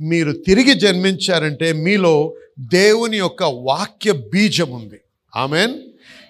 మీరు తిరిగి జన్మించారంటే మీలో దేవుని యొక్క వాక్య బీజం ఉంది. ఆమెన్.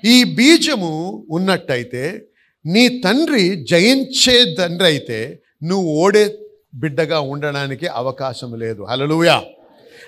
ఈ బీజము ఉన్నట్టయితే నీ తండ్రి జయించే తండ్రి అయితే నువ్వు ఓడే బిడ్డగా ఉండడానికి అవకాశం లేదు. హలలుయా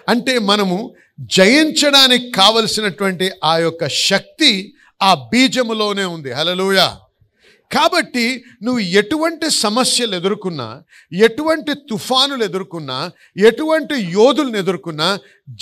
అంటే మనము జయించడానికి కావలసినటువంటి ఆ యొక్క శక్తి ఆ బీజములోనే ఉంది. హలలుయా కాబట్టి నువ్వు ఎటువంటి సమస్యలు ఎదుర్కొన్నా ఎటువంటి తుఫానులు ఎదుర్కొన్నా ఎటువంటి యోధులను ఎదుర్కొన్నా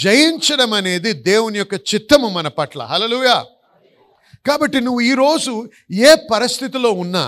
జయించడం అనేది దేవుని యొక్క చిత్తము మన పట్ల. హలలుయా కాబట్టి నువ్వు ఈరోజు ఏ పరిస్థితిలో ఉన్నా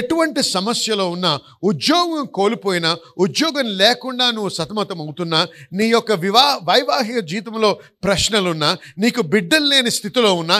ఎటువంటి సమస్యలో ఉన్నా ఉద్యోగం కోల్పోయినా ఉద్యోగం లేకుండా నువ్వు సతమతం అవుతున్నా నీ యొక్క వివా వైవాహిక జీవితంలో ప్రశ్నలున్నా నీకు బిడ్డలు లేని స్థితిలో ఉన్నా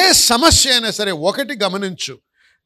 ఏ సమస్య అయినా సరే ఒకటి గమనించు.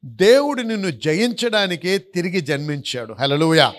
దేవుడు నిన్ను జయించడానికే తిరిగి జన్మించాడు. హలలుయా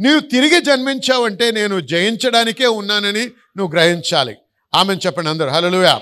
నీవు తిరిగి జన్మించావంటే నేను జయించడానికే ఉన్నానని నువ్వు గ్రహించాలి. ఆమెను చెప్పండి అందరు. హలలుయా.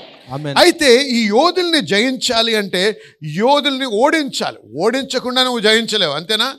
అయితే ఈ యోధుల్ని జయించాలి అంటే యోధుల్ని ఓడించాలి. ఓడించకుండా నువ్వు జయించలేవు. అంతేనా?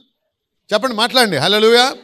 చెప్పండి మాట్లాడండి. హలలుయా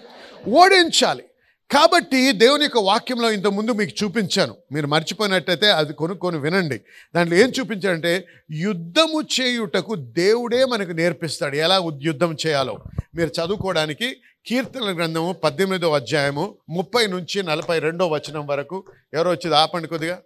ఓడించాలి. కాబట్టి దేవుని యొక్క వాక్యంలో ఇంతకుముందు మీకు చూపించాను. మీరు మర్చిపోయినట్టయితే అది కొనుక్కొని వినండి. దాంట్లో ఏం చూపించాడంటే యుద్ధము చేయుటకు దేవుడే మనకు నేర్పిస్తాడు. ఎలా ఉద్- యుద్ధం చేయాలో. మీరు చదువుకోవడానికి కీర్తన గ్రంథము పద్దెనిమిదో అధ్యాయము ముప్పై నుంచి నలభై రెండో వచనం వరకు. ఎవరో వచ్చేది ఆపండి కొద్దిగా.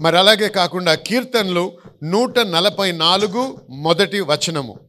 మరి అలాగే కాకుండా కీర్తనలు నూట నలభై నాలుగు మొదటి వచనము.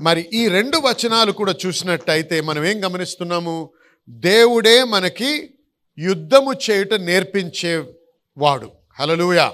మరి ఈ రెండు వచనాలు కూడా చూసినట్టయితే మనం ఏం గమనిస్తున్నాము? దేవుడే మనకి యుద్ధము చేయుట నేర్పించేవాడు. హలలుయా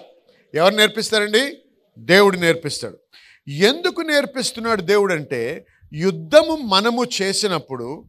ఎవరు నేర్పిస్తారండి? దేవుడు నేర్పిస్తాడు. ఎందుకు నేర్పిస్తున్నాడు దేవుడు అంటే యుద్ధము మనము చేసినప్పుడు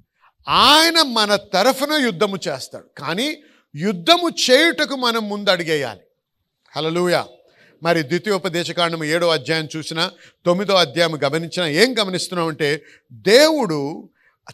ఆయన మన తరఫున యుద్ధము చేస్తాడు. కానీ యుద్ధము చేయుటకు మనం ముందు అడిగేయాలి మరి ద్వితీయోపదేశకాండం ఏడో అధ్యాయం చూసినా తొమ్మిదో అధ్యాయం గమనించినా ఏం గమనిస్తున్నామంటే దేవుడు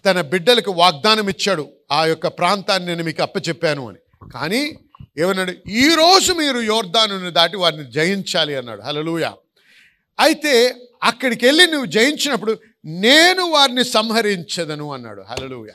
తన బిడ్డలకు వాగ్దానం ఇచ్చాడు ఆ యొక్క ప్రాంతాన్ని నేను మీకు అప్పచెప్పాను అని. కానీ ఏమన్నాడు? ఈరోజు మీరు యోర్ధాను దాటి వారిని జయించాలి అన్నాడు. హలలుయ అయితే అక్కడికి వెళ్ళి నువ్వు జయించినప్పుడు నేను వారిని సంహరించదను అన్నాడు. హలలుయ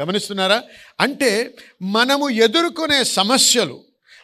గమనిస్తున్నారా? అంటే మనము ఎదుర్కొనే సమస్యలు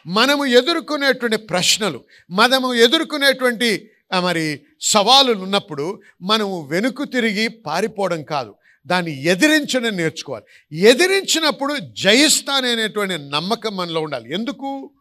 మనము ఎదుర్కొనేటువంటి ప్రశ్నలు మనము ఎదుర్కొనేటువంటి మరి సవాలులు ఉన్నప్పుడు మనము వెనుకు తిరిగి పారిపోవడం కాదు. దాన్ని ఎదిరించడం నేర్చుకోవాలి. ఎదిరించినప్పుడు జయిస్తాననేటువంటి నమ్మకం మనలో ఉండాలి. ఎందుకు?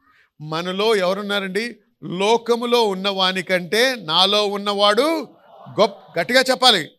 మనలో ఎవరున్నారండి? లోకములో ఉన్నవానికంటే నాలో ఉన్నవాడు గొప్ప గట్టిగా చెప్పాలి.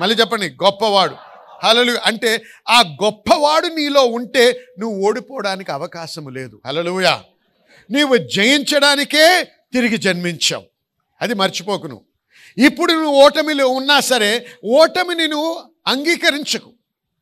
మళ్ళీ చెప్పండి గొప్పవాడు. హలలు అంటే ఆ గొప్పవాడు నీలో ఉంటే నువ్వు ఓడిపోవడానికి అవకాశం లేదు. హలలుయా నీవు జయించడానికే తిరిగి జన్మించావు. అది మర్చిపోకు నువ్వు. ఇప్పుడు నువ్వు ఓటమిలో ఉన్నా సరే ఓటమిని నువ్వు అంగీకరించకు.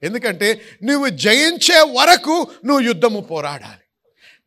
ఎందుకంటే నువ్వు జయించే వరకు నువ్వు యుద్ధము పోరాడాలి.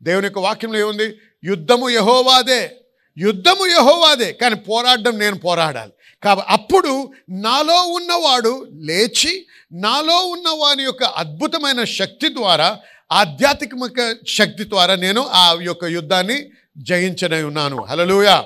దేవుని యొక్క వాక్యంలో ఏముంది? యుద్ధము యహోవాదే. యుద్ధము యహోవాదే. కానీ పోరాడడం నేను పోరాడాలి. కాబట్టి అప్పుడు నాలో ఉన్నవాడు లేచి నాలో ఉన్న వాని యొక్క అద్భుతమైన శక్తి ద్వారా ఆధ్యాత్మిక శక్తి ద్వారా నేను ఆ యొక్క యుద్ధాన్ని జయించనై ఉన్నాను. హలలుయా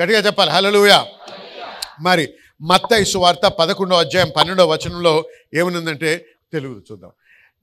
గట్టిగా చెప్పాలి హలలుయా మరి మత్తయి సువార్త పదకొండవ అధ్యాయం పన్నెండవ వచనంలో ఏమనుందంటే తెలుగు చూద్దాం.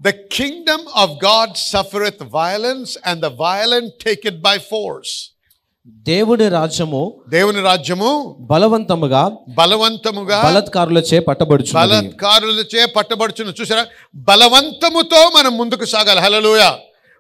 The kingdom of God suffereth violence and the violent take it by force దేవుడి రాజ్యము దేవుని రాజ్యము బలవంతముగా బలవంతముగా బలత్కారులచే పట్టబడుచు బలత్కారులచే పట్టబడుచును చూసారా? బలవంతముతో మనం ముందుకు సాగాలి. హలలుయ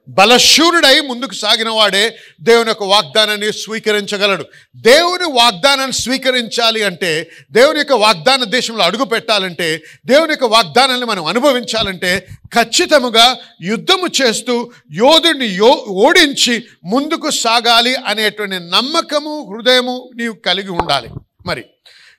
బలశూరుడై ముందుకు సాగిన వాడే దేవుని యొక్క వాగ్దానాన్ని స్వీకరించగలడు. దేవుని వాగ్దానాన్ని స్వీకరించాలి అంటే దేవుని యొక్క వాగ్దాన దేశంలో అడుగు పెట్టాలంటే దేవుని యొక్క వాగ్దానాన్ని మనం అనుభవించాలంటే ఖచ్చితముగా యుద్ధము చేస్తూ యోధుడిని యో ఓడించి ముందుకు సాగాలి అనేటువంటి నమ్మకము హృదయము నీవు కలిగి ఉండాలి. మరి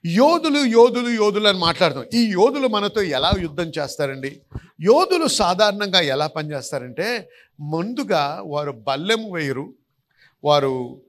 యోధులు యోధులు యోధులు అని మాట్లాడతాం ఈ యోధులు మనతో ఎలా యుద్ధం చేస్తారండి? యోధులు సాధారణంగా ఎలా పనిచేస్తారంటే ముందుగా వారు బల్లెము వేయరు వారు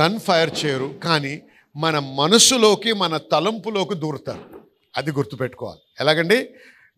గన్ ఫైర్ చేయరు కానీ మన మనసులోకి మన తలంపులోకి దూరుతారు. అది గుర్తుపెట్టుకోవాలి. ఎలాగండి?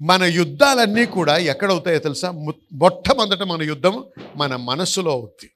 మన యుద్ధాలన్నీ కూడా ఎక్కడవుతాయో తెలుసా? మొట్టమొదట మన యుద్ధం మన మనసులో అవుతుంది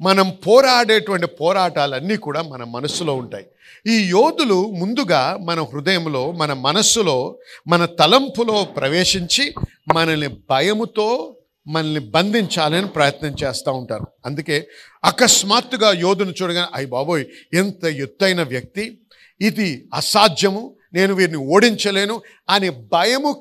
మనం పోరాడేటువంటి పోరాటాలన్నీ కూడా మన మనస్సులో ఉంటాయి. ఈ యోధులు ముందుగా మన హృదయంలో మన మనస్సులో మన తలంపులో ప్రవేశించి మనల్ని భయముతో మనల్ని బంధించాలని ప్రయత్నం చేస్తూ ఉంటారు. అందుకే అకస్మాత్తుగా యోధును చూడగానే అయ్యి బాబోయ్ ఎంత ఎత్తైన వ్యక్తి. ఇది అసాధ్యము. నేను వీరిని ఓడించలేను. అని భయము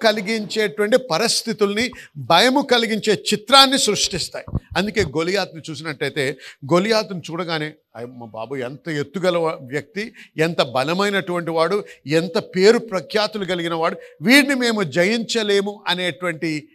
కలిగించేటువంటి పరిస్థితుల్ని భయము కలిగించే చిత్రాన్ని సృష్టిస్తాయి. అందుకే గొలియాత్ని చూసినట్టయితే గొలియాత్ను చూడగానే మా బాబు ఎంత ఎత్తుగల వ్యక్తి ఎంత బలమైనటువంటి వాడు ఎంత పేరు ప్రఖ్యాతులు కలిగిన వాడు. వీరిని మేము జయించలేము అనేటువంటి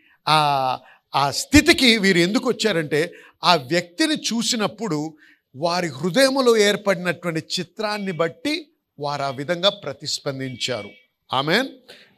ఆ స్థితికి వీరు ఎందుకు వచ్చారంటే ఆ వ్యక్తిని చూసినప్పుడు వారి హృదయములో ఏర్పడినటువంటి చిత్రాన్ని బట్టి వారు ఆ విధంగా ప్రతిస్పందించారు. ఆమెన్.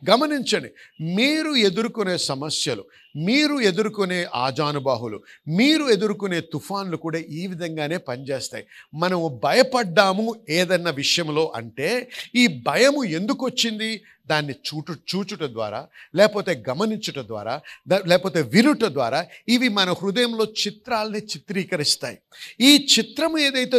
గమనించండి మీరు ఎదుర్కొనే సమస్యలు మీరు ఎదుర్కొనే ఆజానుబాహులు మీరు ఎదుర్కొనే తుఫాన్లు కూడా ఈ విధంగానే పనిచేస్తాయి. మనము భయపడ్డాము ఏదన్న విషయంలో అంటే ఈ భయము ఎందుకు వచ్చింది దాన్ని చూటు చూచుట ద్వారా లేకపోతే గమనించుట ద్వారా లేకపోతే వినుట ద్వారా ఇవి మన హృదయంలో చిత్రాల్ని చిత్రీకరిస్తాయి. ఈ చిత్రం ఏదైతే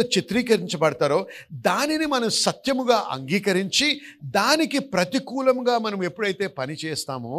చిత్రీకరించబడతారో దానిని మనం సత్యముగా అంగీకరించి దానికి ప్రతికూలంగా మనం ఎప్పుడైతే పని చేస్తామో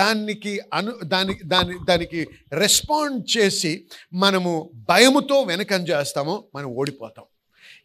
దానికి అను దానికి దాని దానికి రెస్పాండ్ చేసి మనము భయముతో వెనకం చేస్తామో మనం ఓడిపోతాం.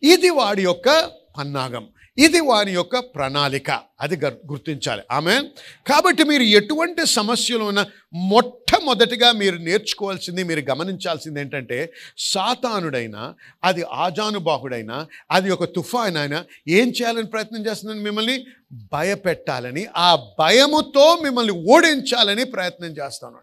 ఇది వాడి యొక్క పన్నాగం. ఇది వారి యొక్క ప్రణాళిక. అది గుర్తించాలి. ఆమె కాబట్టి మీరు ఎటువంటి సమస్యలు ఉన్న మొట్టమొదటిగా మీరు నేర్చుకోవాల్సింది మీరు గమనించాల్సింది ఏంటంటే సాతానుడైనా అది ఆజానుబాహుడైనా అది ఒక తుఫాన్ అయినా ఏం చేయాలని ప్రయత్నం చేస్తుందని మిమ్మల్ని? భయపెట్టాలని ఆ భయముతో మిమ్మల్ని ఓడించాలని ప్రయత్నం చేస్తాను.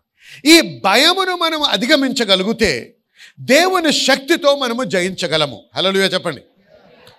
ఈ భయమును మనం అధిగమించగలిగితే దేవుని శక్తితో మనము జయించగలము. హలో చెప్పండి.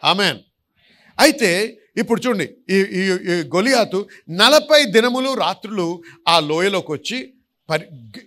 ఆమెన్. అయితే ఇప్పుడు చూడండి ఈ ఈ ఈ గొలియాతు నలభై దినములు రాత్రులు ఆ లోయలోకి వచ్చి పరి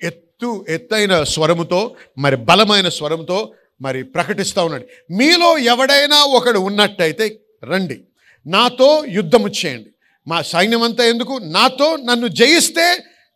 ఎత్తు ఎత్తైన స్వరముతో మరి బలమైన స్వరంతో మరి ప్రకటిస్తూ ఉన్నాడు. మీలో ఎవడైనా ఒకడు ఉన్నట్టయితే రండి నాతో యుద్ధము చేయండి. మా సైన్యం అంతా ఎందుకు? నాతో నన్ను జయిస్తే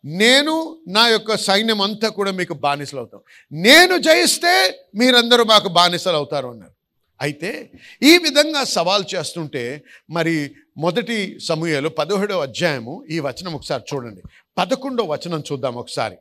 నేను నా యొక్క సైన్యం అంతా కూడా మీకు బానిసలు అవుతాం నేను జయిస్తే మీరందరూ మాకు బానిసలు అవుతారు అన్నారు. అయితే ఈ విధంగా సవాల్ చేస్తుంటే మరి మొదటి సమూహలు పదిహేడవ అధ్యాయము ఈ వచనం ఒకసారి చూడండి. పదకొండో వచనం చూద్దాం ఒకసారి.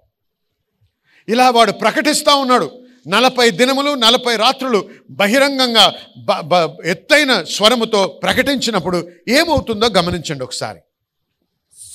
ఇలా వాడు ప్రకటిస్తూ ఉన్నాడు. నలభై దినములు నలభై రాత్రులు బహిరంగంగా బ- బ- ఎత్తైన స్వరముతో ప్రకటించినప్పుడు ఏమవుతుందో గమనించండి ఒకసారి.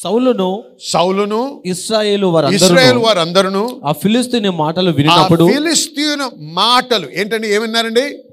సౌలును సౌలును ఇస్రాయేలు వారందరూ ఇస్రాయేల్ వారందరూ ఆ ఫిలిస్తీని మాటలు వినినప్పుడు ఫిలిస్తీన్ మాటలు ఏంటండి ఏమన్నారండి?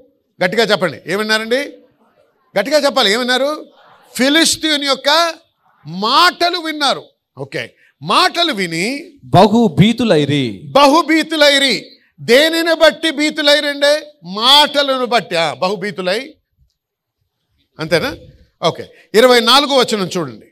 గట్టిగా చెప్పండి. ఏమన్నారండి? గట్టిగా చెప్పాలి. ఏమన్నారు? ఫిలిస్తీన్ యొక్క మాటలు విన్నారు. ఓకే. మాటలు విని బహు భీతులైరి బహుభీతులైరి. దేనిని బట్టి భీతులైరండి? మాటలను బట్టి. బహుభీతులై. అంతేనా? ఓకే. ఇరవై నాలుగో వచనం చూడండి.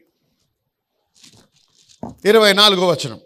ఇరవై నాలుగో వచనం.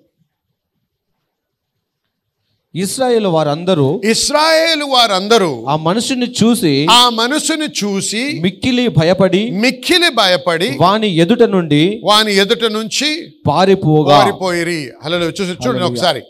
ఇస్రాయేలు వారందరూ ఇస్రాయేలు వారందరూ ఆ మనుషుని చూసి ఆ మనసుని చూసి మిక్కిలి భయపడి మిక్కిలి భయపడి వాని ఎదుట నుండి వాని ఎదుట నుంచి పారిపోగా. పారిపోయిరి. హలో చూసి చూడండి ఒకసారి.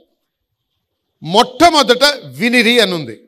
మొట్టమొదట వినిరి అనుంది.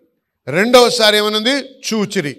రెండవసారి ఏమనుంది? చూచిరి.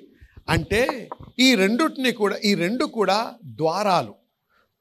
అంటే ఈ రెండుటిని కూడా ఈ రెండు కూడా ద్వారాలు.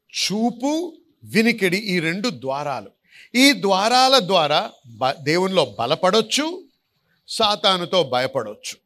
చూపు వినికిడి ఈ రెండు ద్వారాలు. ఈ ద్వారాల ద్వారా బ దేవునిలో బలపడొచ్చు సాతానుతో భయపడవచ్చు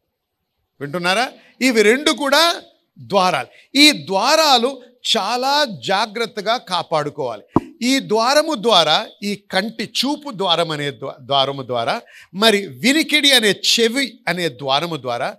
వింటున్నారా? ఇవి రెండు కూడా ద్వారాలు. ఈ ద్వారాలు చాలా జాగ్రత్తగా కాపాడుకోవాలి. ఈ ద్వారము ద్వారా ఈ కంటి చూపు ద్వారం అనే ద్వారము ద్వారా మరి వినికిడి అనే చెవి అనే ద్వారము ద్వారా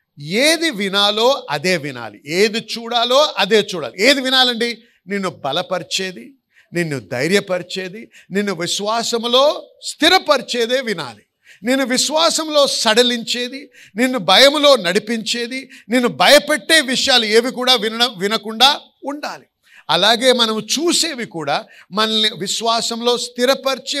ఏది వినాలో అదే వినాలి. ఏది చూడాలో అదే చూడాలి. ఏది వినాలండి? నిన్ను బలపరిచేది. నిన్ను ధైర్యపరిచేది నిన్ను విశ్వాసములో స్థిరపరిచేదే వినాలి. నిన్ను విశ్వాసంలో సడలించేది నిన్ను భయములో నడిపించేది నిన్ను భయపెట్టే విషయాలు ఏవి కూడా విన వినకుండా ఉండాలి. అలాగే మనం చూసేవి కూడా మనల్ని విశ్వాసంలో స్థిరపరిచి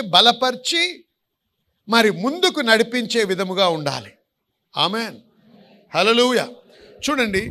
బలపరిచి మరి ముందుకు నడిపించే విధముగా ఉండాలి. ఆమెన్. హలలుయ చూడండి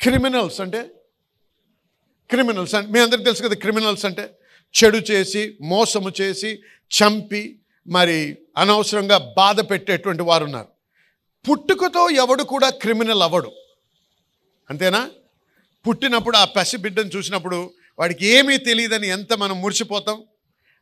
క్రిమినల్స్ అంటే క్రిమినల్స్ అంటే మీ అందరికి తెలుసు కదా క్రిమినల్స్ అంటే? చెడు చేసి మోసము చేసి చంపి మరి అనవసరంగా బాధ పెట్టేటువంటి వారు ఉన్నారు పుట్టుకతో ఎవడు కూడా క్రిమినల్ అవ్వడు. అంతేనా? పుట్టినప్పుడు ఆ పసి బిడ్డను చూసినప్పుడు వాడికి ఏమీ తెలియదని ఎంత మనం మురిసిపోతాం?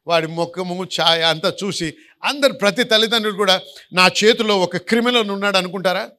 వాడి ముఖము ఛాయ అంతా చూసి అందరు ప్రతి తల్లిదండ్రులు కూడా నా చేతిలో ఒక క్రిమినల్ ఉన్నాడు అనుకుంటారా?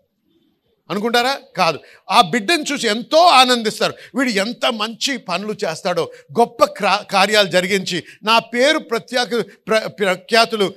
అనుకుంటారా? కాదు. ఆ బిడ్డను చూసి ఎంతో ఆనందిస్తారు. వీడు ఎంత మంచి పనులు చేస్తాడో గొప్ప క్రా కార్యాలు జరిగించి నా పేరు ప్రత్యేక ప్ర ప్రఖ్యాతులు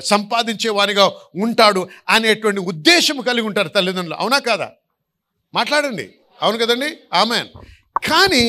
సంపాదించేవానిగా ఉంటాడు అనేటువంటి ఉద్దేశం కలిగి ఉంటారు తల్లిదండ్రులు. అవునా కాదా? మాట్లాడండి. అవును కదండి? ఆమె కానీ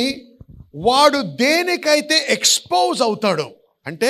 వాడు దేనికైతే ఎక్స్పోజ్ అవుతాడో అంటే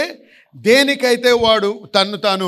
దేనికైతే వాడు తను తాను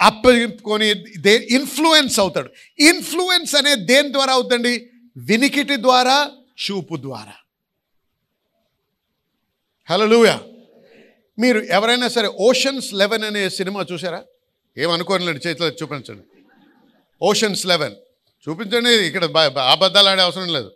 అప్పగించుకొని దే ఇన్ఫ్లుయెన్స్ అవుతాడు. ఇన్ఫ్లుయెన్స్ అనేది దేని ద్వారా అవుతుందండి? వినికిటి ద్వారా చూపు ద్వారా. హలో మీరు ఎవరైనా సరే ఓషన్స్ లెవెన్ అనే సినిమా చూసారా ఏమనుకోనిలేండి చేతిలో చూపించండి. ఓషన్స్ లెవెన్ చూపించండి ఇక్కడ అబద్ధాలు ఆడే అవసరం లేదు.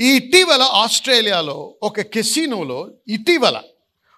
ఈ ఇటీవల ఆస్ట్రేలియాలో ఒక కెసినోలో ఇటీవల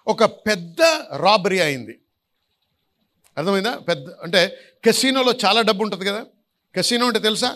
ఒక పెద్ద రాబరీ అయింది. అర్థమైందా? పెద్ద అంటే కెసినోలో చాలా డబ్బు ఉంటుంది కదా? కెసినో అంటే తెలుసా?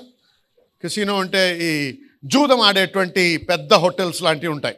కెసినో అంటే ఈ జూదం ఆడేటువంటి పెద్ద హోటల్స్ లాంటివి ఉంటాయి.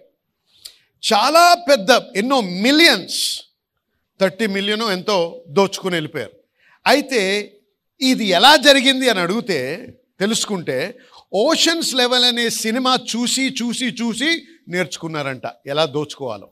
చాలా పెద్ద ఎన్నో మిలియన్స్ థర్టీ మిలియన్ ఎంతో దోచుకుని వెళ్ళిపోయారు. అయితే ఇది ఎలా జరిగింది అని అడిగితే తెలుసుకుంటే ఓషన్స్ లెవెల్ అనే సినిమా చూసి చూసి చూసి నేర్చుకున్నారంట. ఎలా దోచుకోవాలో.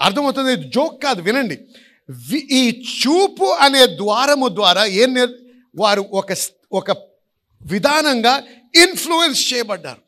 అర్థమవుతుంది? జోక్ కాదు వినండి. వి- ఈ చూపు అనే ద్వారము ద్వారా ఏం నేర్ వారు ఒక ఒక విధానంగా ఇన్ఫ్లుయెన్స్ చేయబడ్డారు.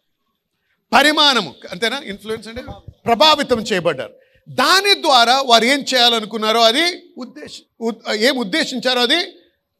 పరిమాణము అంతేనా? ఇన్ఫ్లుయెన్స్ అంటే ప్రభావితం చేయబడ్డారు. దాని ద్వారా వారు ఏం చేయాలనుకున్నారో అది ఉద్దేశ ఏం ఉద్దేశించారో అది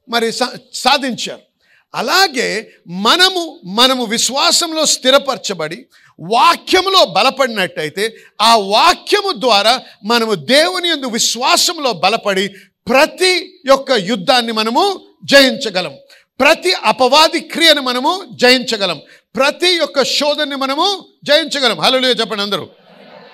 మరి సా- సాధించారు. అలాగే మనము మనము విశ్వాసంలో స్థిరపరచబడి వాక్యములో బలపడినట్టయితే ఆ వాక్యము ద్వారా మనము దేవుని యందు విశ్వాసంలో బలపడి ప్రతి యొక్క యుద్ధాన్ని మనము జయించగలం. ప్రతి అపవాది క్రియను మనము జయించగలం. ప్రతి యొక్క శోధనని మనము జయించగలం. హలలుయ చెప్పండి అందరూ.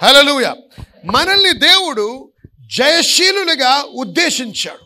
హలలుయ మనల్ని దేవుడు జయశీలులుగా ఉద్దేశించాడు.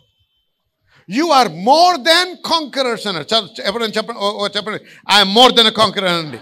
You are more than conquerors అన్నారు ఎప్పుడైనా చెప్పండి. చెప్పండి I'm more than a conqueror అండి.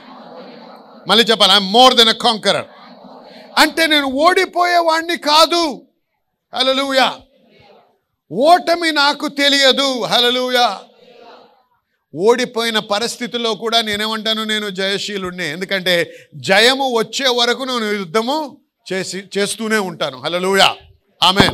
మళ్ళీ చెప్పాలి I'm more than a conqueror అంటే నేను ఓడిపోయేవాడిని కాదు. హలలుయా ఓటమి నాకు తెలియదు. హలలుయా ఓడిపోయిన పరిస్థితుల్లో కూడా నేనేమంటాను నేను జయశీలుణ్ణి. ఎందుకంటే జయము వచ్చే వరకు నేను యుద్ధము చేసి చేస్తూనే ఉంటాను. హలలుయా ఆమె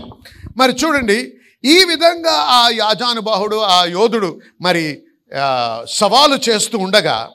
మరి చూడండి ఈ విధంగా ఆ యాజానుబాహుడు ఆ యోధుడు మరి సవాలు చేస్తూ ఉండగా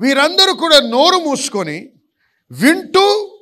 వీరందరూ కూడా నోరు మూసుకొని వింటూ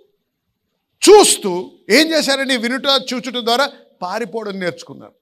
చూస్తూ ఏం చేశారండి? వినుట చూచుట ద్వారా పారిపోవడం నేర్చుకున్నారు.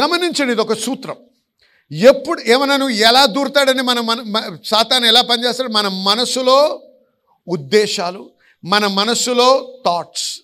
గమనించండి ఇది ఒక సూత్రం. ఎప్పుడు ఏమన్నాను ఎలా దూరతాడని మన మన సాతాను ఎలా పనిచేస్తాడు? మన మనసులో ఉద్దేశాలు మన మనసులో థాట్స్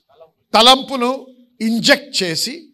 తలంపును ఇంజెక్ట్ చేసి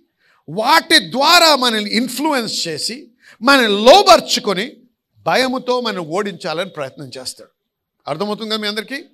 వాటి ద్వారా మనల్ని ఇన్ఫ్లుయెన్స్ చేసి మనల్ని లోబర్చుకొని భయముతో మనం ఓడించాలని ప్రయత్నం చేస్తాడు. అర్థమవుతుందా మీ అందరికీ?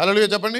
హలో చెప్పండి.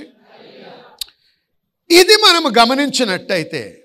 ఇది మనము గమనించినట్టయితే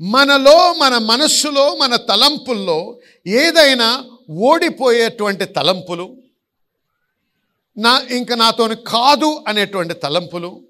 మనలో మన మనస్సులో మన తలంపుల్లో ఏదైనా ఓడిపోయేటువంటి తలంపులు నా ఇంక నాతోని కాదు అనేటువంటి తలంపులు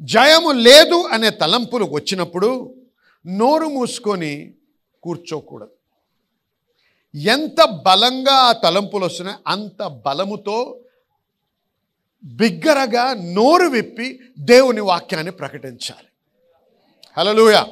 జయము లేదు అనే తలంపులు వచ్చినప్పుడు నోరు మూసుకొని కూర్చోకూడదు. ఎంత బలంగా ఆ తలంపులు వస్తున్నాయి అంత బలముతో బిగ్గరగా నోరు విప్పి దేవుని వాక్యాన్ని ప్రకటించాలి. హలలుయ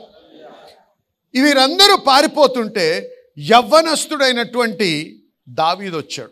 వీరందరూ పారిపోతుంటే యవ్వనస్తుడైనటువంటి దావీదు వచ్చాడు.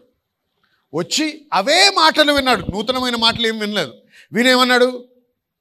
వచ్చి అవే మాటలు విన్నాడు. నూతనమైన మాటలు ఏం వినలేదు. వీనేమన్నాడు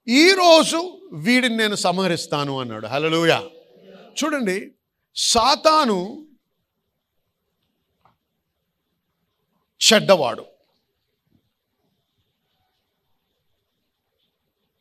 ఈరోజు వీడిని నేను సంహరిస్తాను అన్నాడు. హలలుయా చూడండి సాతాను చెడ్డవాడు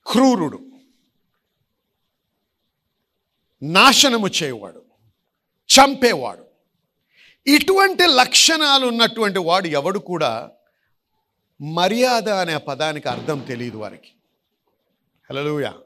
క్రూరుడు నాశనము చేయవాడు చంపేవాడు. ఇటువంటి లక్షణాలు ఉన్నటువంటి వాడు ఎవడు కూడా మర్యాద అనే పదానికి అర్థం తెలియదు వారికి. హలోయా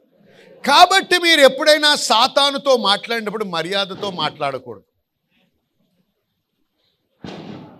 కాబట్టి మీరు ఎప్పుడైనా సాతానుతో మాట్లాడినప్పుడు మర్యాదతో మాట్లాడకూడదు.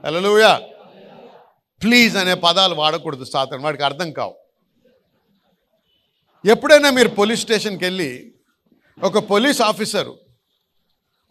హలోయా ప్లీజ్ అనే పదాలు వాడకూడదు సాతాను వాడికి అర్థం కావు. ఎప్పుడైనా మీరు పోలీస్ స్టేషన్కి వెళ్ళి ఒక పోలీస్ ఆఫీసరు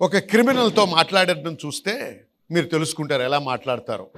ఒక క్రిమినల్తో మాట్లాడడం చూస్తే మీరు తెలుసుకుంటారు ఎలా మాట్లాడతారు.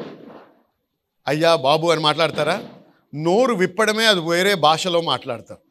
అయ్యా బాబు అని మాట్లాడతారా? నోరు విప్పడమే అది వేరే భాషలో మాట్లాడతారు.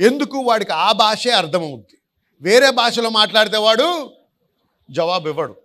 ఎందుకు వాడికి ఆ భాషే అర్థమవుద్ది? వేరే భాషలో మాట్లాడితే వాడు జవాబు ఇవ్వడు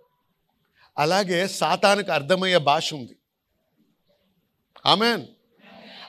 అలాగే సాతానికి అర్థమయ్యే భాష ఉంది. ఆమెన్.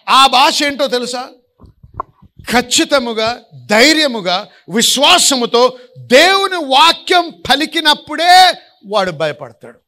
ఆ భాష ఏంటో తెలుసా? ఖచ్చితముగా ధైర్యముగా విశ్వాసముతో దేవుని వాక్యం పలికినప్పుడే వాడు భయపడతాడు.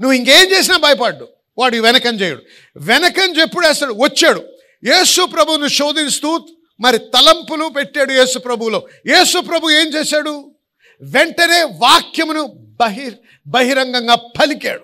నువ్వు ఇంకేం చేసినా భయపడ్డు. వాడు వెనకం చేయడు. వెనకం చెప్పుడు వేస్తాడు వచ్చాడు. యేసు ప్రభువును శోధిస్తూ మరి తలంపులు పెట్టాడు యేసు ప్రభువులో. యేసు ప్రభు ఏం చేశాడు? వెంటనే వాక్యమును బహిర్ బహిరంగంగా పలికాడు.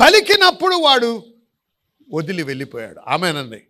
పలికినప్పుడు వాడు వదిలి వెళ్ళిపోయాడు. ఆమెనండి.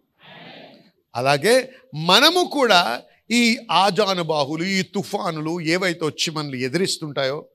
అలాగే మనము కూడా ఈ ఆజానుబాహులు ఈ తుఫానులు ఏవైతే వచ్చి మనల్ని ఎదిరిస్తుంటాయో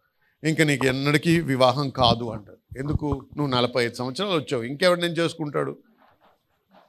ఇంక నీకు ఎన్నడికి వివాహం కాదు అంటారు. ఎందుకు? నువ్వు నలభై ఐదు సంవత్సరాలు వచ్చావు. ఇంకెవరు నేను చేసుకుంటాడు?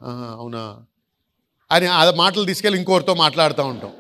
అవునా? అని ఆ మాటలు తీసుకెళ్ళి ఇంకోరితో మాట్లాడుతూ ఉంటాం.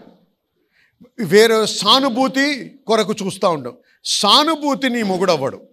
వేరే సానుభూతి కొరకు చూస్తూ ఉంటాం. సానుభూతి నీ మొగుడవ్వడు.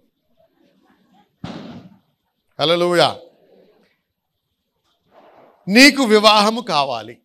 హలోయా నీకు వివాహము కావాలి.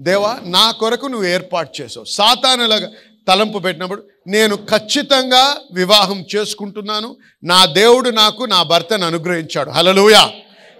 దేవా నా కొరకు నువ్వు ఏర్పాటు చేసావు. సాతానులాగా తలంపు పెట్టినప్పుడు నేను ఖచ్చితంగా వివాహం చేసుకుంటున్నాను. నా దేవుడు నాకు నా భర్తను అనుగ్రహించాడు. హలలుయా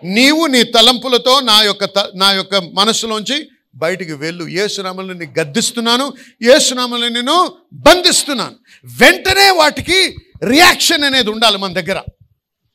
నీవు నీ తలంపులతో నా యొక్క త- నా యొక్క మనసులోంచి బయటికి వెళ్ళు. ఏసునామలను నేను గద్దిస్తున్నాను. ఏసునామలను నేను బంధిస్తున్నాను. వెంటనే వాటికి రియాక్షన్ అనేది ఉండాలి మన దగ్గర.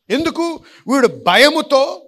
ఎందుకు? వీడు భయముతో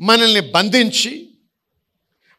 మనల్ని బంధించి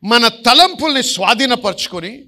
మన తలంపుల్ని స్వాధీనపరచుకొని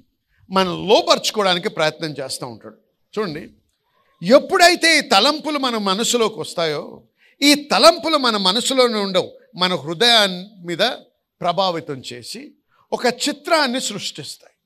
మనం లోపరుచుకోవడానికి ప్రయత్నం చేస్తూ ఉంటాడు. చూడండి ఎప్పుడైతే ఈ తలంపులు మన మనసులోకి వస్తాయో ఈ తలంపులు మన మనసులోనే ఉండవు. మన హృదయాన్ని మీద ప్రభావితం చేసి ఒక చిత్రాన్ని సృష్టిస్తాయి.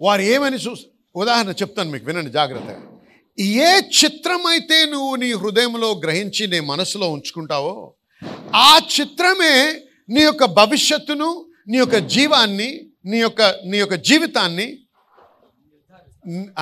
వారు ఏమని చూ ఉదాహరణ చెప్తాను మీకు వినండి జాగ్రత్తగా. ఏ చిత్రం అయితే నువ్వు నీ హృదయంలో గ్రహించి నీ మనసులో ఉంచుకుంటావో ఆ చిత్రమే నీ యొక్క భవిష్యత్తును నీ యొక్క జీవాన్ని నీ యొక్క నీ యొక్క జీవితాన్ని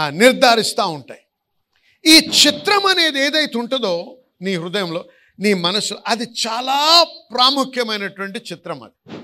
నిర్ధారిస్తూ ఉంటాయి. ఈ చిత్రం అనేది ఏదైతే ఉంటుందో నీ హృదయంలో నీ మనసు అది చాలా ప్రాముఖ్యమైనటువంటి చిత్రం అది.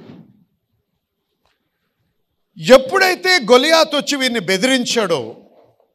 ఎప్పుడైతే గొలియాత్ వచ్చి వీరిని బెదిరించాడో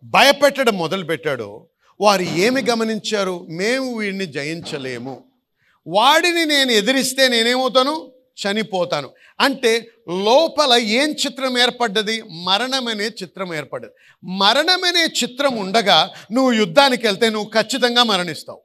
భయపెట్టడం మొదలుపెట్టాడో వారు ఏమి గమనించారు? మేము వీడిని జయించలేము. వాడిని నేను ఎదిరిస్తే నేనేమవుతాను? చనిపోతాను. అంటే లోపల ఏం చిత్రం ఏర్పడ్డది? మరణమనే చిత్రం ఏర్పడ్డది. మరణమనే చిత్రం ఉండగా నువ్వు యుద్ధానికి వెళ్తే నువ్వు ఖచ్చితంగా మరణిస్తావు.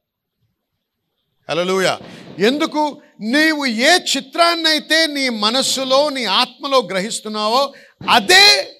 హలోయ ఎందుకు? నీవు ఏ చిత్రాన్నైతే నీ మనస్సులో నీ ఆత్మలో గ్రహిస్తున్నావో అదే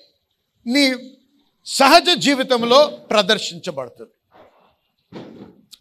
నీ సహజ జీవితంలో ప్రదర్శించబడుతుంది.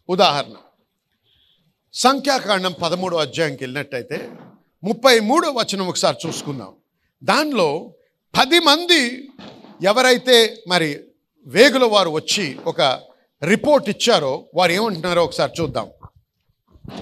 ఉదాహరణ. సంఖ్యాకాండం పదమూడో అధ్యాయంకి వెళ్ళినట్టయితే ముప్పై మూడో వచనం ఒకసారి చూసుకుందాం. దానిలో పది మంది ఎవరైతే మరి వేగుల వారు వచ్చి ఒక రిపోర్ట్ ఇచ్చారో వారు ఏమంటున్నారో ఒకసారి చూద్దాం.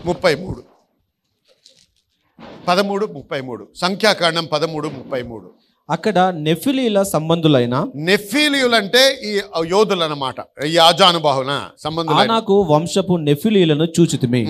ముప్పై మూడు. పదమూడు ముప్పై మూడు. సంఖ్యాకాండం పదమూడు ముప్పై మూడు. అక్కడ నెఫిలీల సంబంధులైన నెఫీలియులు అంటే ఈ యోధులు అన్నమాట ఈ ఆజానుబాహున సంబంధం ఆనాకు వంశపు నెఫిలీలను చూచితిమి.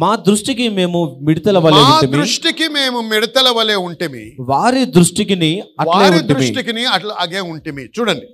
మా దృష్టికి మేము మిడతల వలె మా దృష్టికి మేము మిడతల వలె ఉంటిమి. వారి దృష్టికిని వారి ఉంటిమి. దృష్టికి అట్లా అగే ఉంటిమి. చూడండి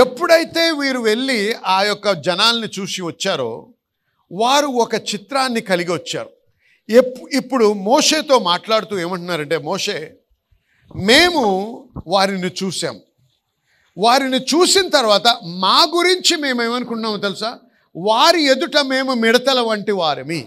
ఎప్పుడైతే వీరు వెళ్ళి ఆ యొక్క జనాల్ని చూసి వచ్చారో వారు ఒక చిత్రాన్ని కలిగి వచ్చారు. ఇప్పుడు మోషేతో మాట్లాడుతూ ఏమంటున్నారంటే మోషే మేము వారిని చూసాం వారిని చూసిన తర్వాత మా గురించి మేము ఏమనుకున్నామో తెలుసా? వారి ఎదుట మేము మిడతల వంటి వారమి.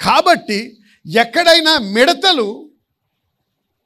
కాబట్టి ఎక్కడైనా మిడతలు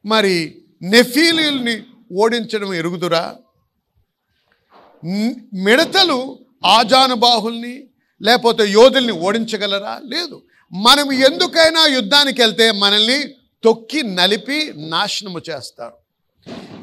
మరి నెఫీలీల్ని ఓడించడం ఎరుగుదురా? మిడతలు ఆజానుబాహుల్ని లేకపోతే యోధుల్ని ఓడించగలరా? లేదు. మనం ఎందుకైనా యుద్ధానికి వెళ్తే మనల్ని తొక్కి నలిపి నాశనము చేస్తారు.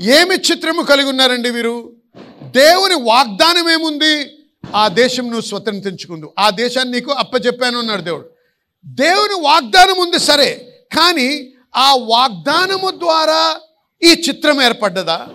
ఏమి చిత్రము కలిగి ఉన్నారండి వీరు? దేవుని వాగ్దానం ఏముంది ఆ దేశం నువ్వు స్వతంత్రించుకుందు. ఆ దేశాన్ని నీకు అప్పచెప్పాను అన్నాడు దేవుడు. దేవుని వాగ్దానం ఉంది సరే కానీ ఆ వాగ్దానము ద్వారా ఈ చిత్రం ఏర్పడ్డదా?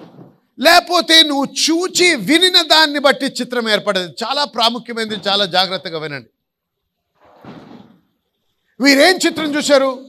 లేకపోతే నువ్వు చూచి వినిన దాన్ని బట్టి చిత్రం ఏర్పడదు చాలా ప్రాముఖ్యమైనది చాలా జాగ్రత్తగా వినండి. వీరేం చిత్రం చూశారు?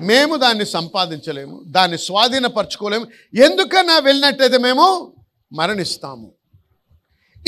మేము దాన్ని సంపాదించలేము దాన్ని స్వాధీనపరచుకోలేము. ఎందుకన్నా వెళ్ళినట్టయితే మేము మరణిస్తాము.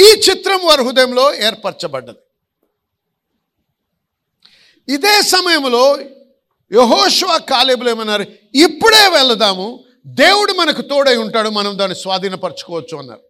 ఈ చిత్రం వారి హృదయంలో ఏర్పరచబడ్డది. ఇదే సమయంలో యహోష్వా కాలేబులు ఏమన్నారు? ఇప్పుడే వెళదాము. దేవుడు మనకు తోడై ఉంటాడు. మనం దాన్ని స్వాధీనపరచుకోవచ్చు అన్నారు.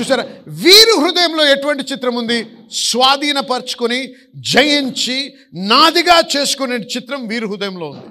చూసారా? వీరి హృదయంలో ఎటువంటి చిత్రం ఉంది? స్వాధీనపరచుకొని జయించి నాదిగా చేసుకునే చిత్రం వీరి హృదయంలో ఉంది.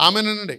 ఆమెనండి.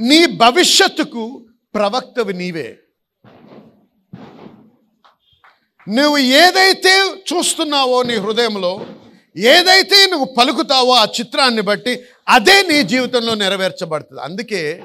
నీ భవిష్యత్తుకు ప్రవక్తవి నీవే. నువ్వు ఏదైతే చూస్తున్నావో నీ హృదయంలో ఏదైతే నువ్వు పలుకుతావో ఆ చిత్రాన్ని బట్టి అదే నీ జీవితంలో నెరవేర్చబడుతుంది. అందుకే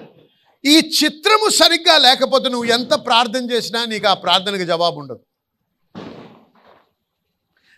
ఈ చిత్రము సరిగ్గా లేకపోతే నువ్వు ఎంత ప్రార్థన చేసినా నీకు ఆ ప్రార్థనకి జవాబు ఉండదు.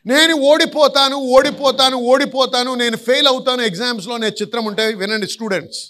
నేను ఓడిపోతాను ఓడిపోతాను ఓడిపోతాను నేను ఫెయిల్ అవుతాను ఎగ్జామ్స్లో నేను చిత్రం ఉంటే వినండి స్టూడెంట్స్.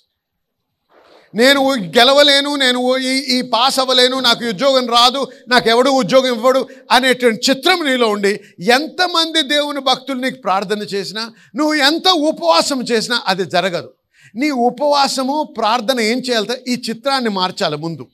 నేను గెలవలేను నేను ఈ ఈ పాస్ అవ్వలేను నాకు ఉద్యోగం రాదు నాకు ఎవడు ఉద్యోగం ఇవ్వడు అనేటువంటి చిత్రం నీలో ఉండి ఎంతమంది దేవుని భక్తులు నీకు ప్రార్థన చేసినా నువ్వు ఎంత ఉపవాసం చేసినా అది జరగదు. నీ ఉపవాసము ప్రార్థన ఏం చేయాలి ఈ చిత్రాన్ని మార్చాలి ముందు.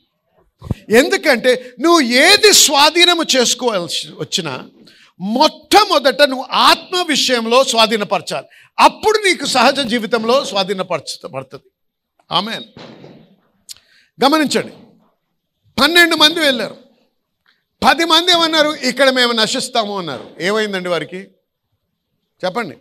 ఎందుకంటే నువ్వు ఏది స్వాధీనము చేసుకోవాల్సి వచ్చినా మొట్టమొదట నువ్వు ఆత్మ విషయంలో స్వాధీనపరచాలి. అప్పుడు నీకు సహజ జీవితంలో స్వాధీనపరచబడుతుంది ఆమె గమనించండి. పన్నెండు మంది వెళ్ళారు. పది మంది ఏమన్నారు? ఇక్కడ మేము నశిస్తాము అన్నారు. ఏమైందండి వారికి? చెప్పండి.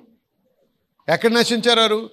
ఎక్కడ నశించారు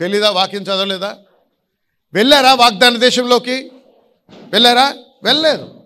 తెలీదా? వాక్యం చదవలేదా? వెళ్ళారా వాగ్దాన దేశంలోకి? వెళ్ళారా? వెళ్ళలేదు.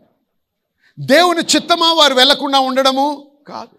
దేవుని చిత్తమా వారు వెళ్ళకుండా ఉండడము? కాదు.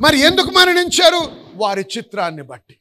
మరి ఎందుకు మరణించారు? వారి చిత్రాన్ని బట్టి.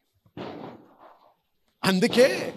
అందుకే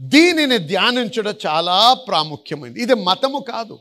దీనిని ధ్యానించడం చాలా ప్రాముఖ్యమైనది ఇది మతము కాదు.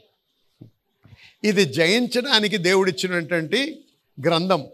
ఇది జయించడానికి దేవుడిచ్చినటువంటి గ్రంథం.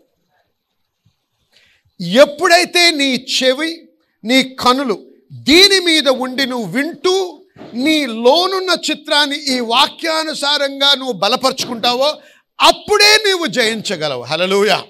ఎప్పుడైతే నీ చెవి నీ కనులు దీని మీద ఉండి నువ్వు వింటూ నీ లోనున్న చిత్రాన్ని ఈ వాక్యానుసారంగా నువ్వు బలపరుచుకుంటావో అప్పుడే నీవు జయించగలవు. హలలుయా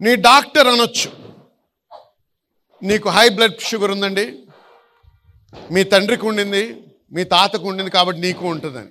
నీ డాక్టర్ అనొచ్చు. నీకు హై బ్లడ్ షుగర్ ఉందండి. మీ తండ్రికి ఉండింది మీ తాతకు ఉండింది కాబట్టి నీకు ఉంటుందని.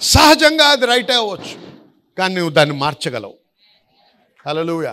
సహజంగా అది రైట్ అవ్వచ్చు కానీ నువ్వు దాన్ని మార్చగలవు. హలలుయ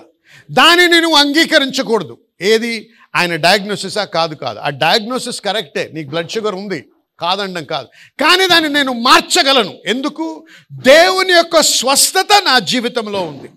దానిని నువ్వు అంగీకరించకూడదు. ఏది? ఆయన డయాగ్నోసిసా కాదు కాదు. ఆ డయాగ్నోసిస్ కరెక్టే నీకు బ్లడ్ షుగర్ ఉంది. కాదండం కాదు. కానీ దాన్ని నేను మార్చగలను. ఎందుకు? దేవుని యొక్క స్వస్థత నా జీవితంలో ఉంది.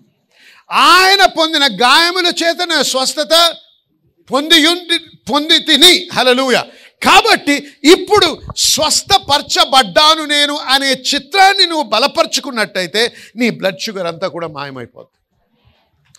ఆయన పొందిన గాయముల చేత నా స్వస్థత పొంది పొంది తిని హలలుయ కాబట్టి ఇప్పుడు స్వస్థపరచబడ్డాను నేను అనే చిత్రాన్ని నువ్వు బలపరుచుకున్నట్టయితే నీ బ్లడ్ షుగర్ అంతా కూడా మాయమైపోతుంది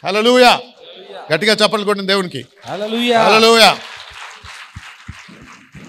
హలలుయ గట్టిగా చెప్పలు కొట్టిన దేవునికి. హల్లెలూయ.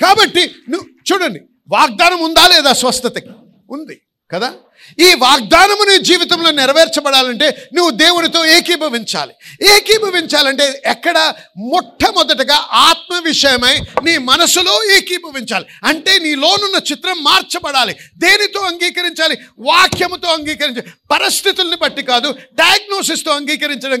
కాబట్టి నువ్వు చూడండి వాగ్దానం ఉందా లేదా స్వస్థతకి? ఉంది. కదా? ఈ వాగ్దానము నీ జీవితంలో నెరవేర్చబడాలంటే నువ్వు దేవునితో ఏకీభవించాలి. ఏకీభవించాలంటే ఎక్కడ మొట్టమొదటగా ఆత్మ విషయమై నీ మనసులో ఏకీభవించాలి. అంటే నీలోనున్న చిత్రం మార్చబడాలి. దేనితో అంగీకరించాలి? వాక్యముతో అంగీకరించాలి పరిస్థితుల్ని బట్టి కాదు డయాగ్నోసిస్తో అంగీకరించడం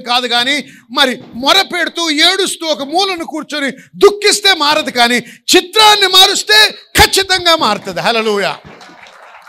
కాదు కానీ మరి మొరపెడుతూ ఏడుస్తూ ఒక మూలను కూర్చొని దుఃఖిస్తే మారదు కానీ చిత్రాన్ని మారుస్తే ఖచ్చితంగా మారుతుంది. హలలుయా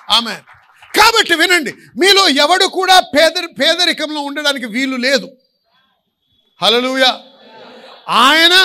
ఆమె కాబట్టి వినండి మీలో ఎవడు కూడా పేద పేదరికంలో ఉండడానికి వీలు లేదు. హలలుయ ఆయన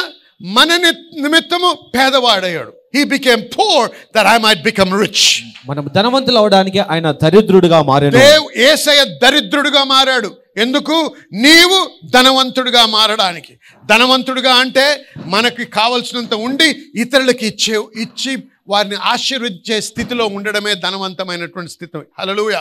మన నిమిత్తము పేదవాడయ్యాడు. He became poor that I might become rich మనం ధనవంతులు అవడానికి ఆయన దరిద్రుడిగా మారాడు. ఏసయ దరిద్రుడుగా మారాడు. ఎందుకు? నీవు ధనవంతుడిగా మారడానికి. ధనవంతుడిగా అంటే మనకి కావలసినంత ఉండి ఇతరులకి ఇచ్చే ఇచ్చి వారిని ఆశీర్వదించే స్థితిలో ఉండడమే ధనవంతమైనటువంటి స్థితి. హలలుయ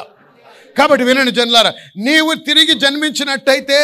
కాబట్టి వినండి జనులారా నీవు తిరిగి జన్మించినట్టయితే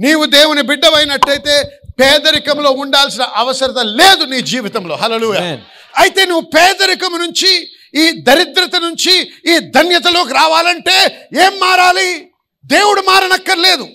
నీవు దేవుని బిడ్డవైనట్టయితే పేదరికంలో ఉండాల్సిన అవసరత లేదు నీ జీవితంలో. హలలుయ. అయితే నువ్వు పేదరికం నుంచి ఈ దరిద్రత నుంచి ఈ ధన్యతలోకి రావాలంటే ఏం మారాలి? దేవుడు మారనక్కర్లేదు.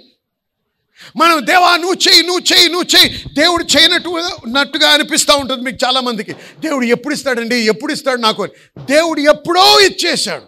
మనం దేవా నువ్వు చేయి నువ్వు చేయి నువ్వు చేయి. దేవుడు చేయనట్టు నట్టుగా అనిపిస్తూ ఉంటుంది మీకు చాలామందికి. దేవుడు ఎప్పుడు ఇస్తాడండి? ఎప్పుడు ఇస్తాడు నాకు? దేవుడు ఎప్పుడో ఇచ్చేశాడు.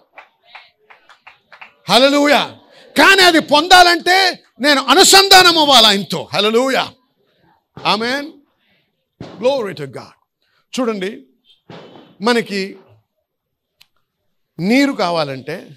హలలుయ కానీ అది పొందాలంటే నేను అనుసంధానం అవ్వాలి ఆయనతో hallelujah amen. Glory to God చూడండి మనకి నీరు కావాలంటే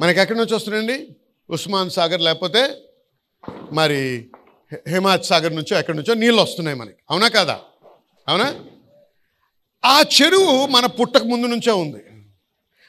మనకి ఎక్కడి నుంచి వస్తుందండి? ఉస్మాన్ సాగర్ లేకపోతే మరి హిమాచ్ సాగర్ నుంచో ఎక్కడి నుంచో నీళ్ళు వస్తున్నాయి మనకి. అవునా కాదా? అవునా? ఆ చెరువు మన పుట్టక ముందు నుంచే ఉంది.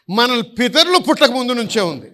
మన పితరులు పుట్టక ముందు నుంచే ఉంది.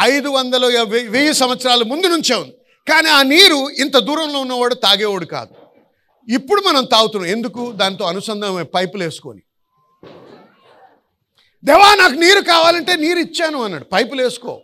ఐదు వందల వెయ్యి సంవత్సరాల ముందు నుంచే ఉంది. కానీ ఆ నీరు ఇంత దూరంలో ఉన్నవాడు తాగేవాడు కాదు. ఇప్పుడు మనం తాగుతున్నాం. ఎందుకు? దాంతో అనుసంధానం పైపులు వేసుకొని. దేవా నాకు నీరు కావాలంటే నీరు ఇచ్చాను అన్నాడు. పైపులు వేసుకో.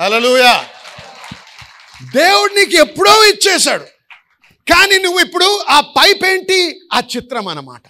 హల్లెలూయా. దేవుడు నీకు ఎప్పుడో ఇచ్చేశాడు. కానీ నువ్వు ఇప్పుడు ఆ పైప్ ఏంటి? ఆ చిత్రం అన్నమాట.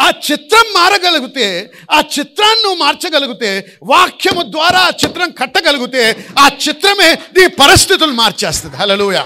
ఆ చిత్రం మారగలిగితే ఆ చిత్రాన్ని నువ్వు మార్చగలిగితే వాక్యము ద్వారా ఆ చిత్రం కట్టగలిగితే ఆ చిత్రమే నీ పరిస్థితులు మార్చేస్తుంది. హలలుయ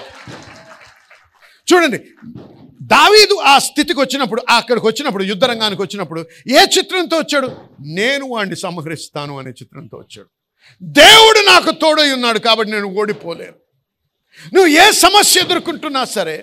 చూడండి దావీదు ఆ స్థితికి వచ్చినప్పుడు అక్కడికి వచ్చినప్పుడు యుద్ధరంగానికి వచ్చినప్పుడు ఏ చిత్రంతో వచ్చాడు? నేను వాడిని సంహరిస్తాను అనే చిత్రంతో వచ్చాడు. దేవుడు నాకు తోడై ఉన్నాడు కాబట్టి నేను ఓడిపోలేను. నువ్వు ఏ సమస్య ఎదుర్కొంటున్నా సరే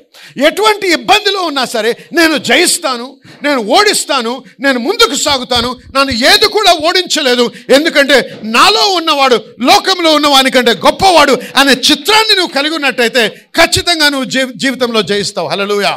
ఎటువంటి ఇబ్బందిలో ఉన్నా సరే నేను జయిస్తాను నేను ఓడిస్తాను నేను ముందుకు సాగుతాను నన్ను ఏది కూడా ఓడించలేదు. ఎందుకంటే నాలో ఉన్నవాడు లోకంలో ఉన్నవానికంటే గొప్పవాడు అనే చిత్రాన్ని నువ్వు కలిగి ఉన్నట్టయితే ఖచ్చితంగా నువ్వు జీ జీవితంలో జయిస్తావు. హలలుయా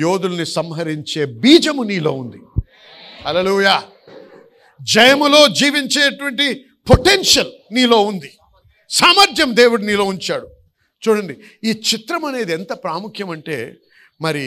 యోధుల్ని సంహరించే బీజము నీలో ఉంది. హలలుయా జయములో జీవించేటువంటి పొటెన్షియల్ నీలో ఉంది. సామర్థ్యం దేవుడు నీలో ఉంచాడు. చూడండి ఈ చిత్రం అనేది ఎంత ప్రాముఖ్యం అంటే మరి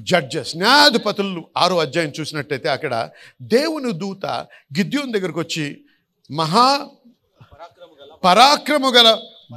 జడ్జెస్ న్యాయాధిపతులు ఆరో అధ్యాయం చూసినట్టయితే అక్కడ దేవుని దూత గిద్యోన్ దగ్గరకు వచ్చి మహా పరాక్రము గల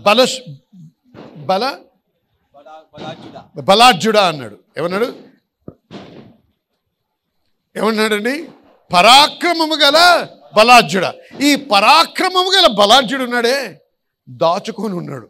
బల బల బలార్జుడా అన్నాడు. ఏమన్నాడు ఏమన్నాడండి పరాక్రమము గల బలార్జుడ ఈ పరాక్రమము గల బలార్జుడు ఉన్నాడే దాచుకొని ఉన్నాడు.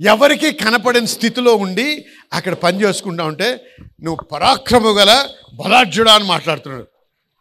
ఎవరికి కనపడని స్థితిలో ఉండి అక్కడ పని చేసుకుంటా ఉంటే నువ్వు పరాక్రమం గల బలార్జుడా అని మాట్లాడుతున్నాడు.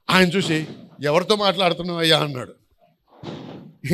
ఆయన చూసి ఎవరితో మాట్లాడుతున్నావు అయ్యా? అన్నాడు.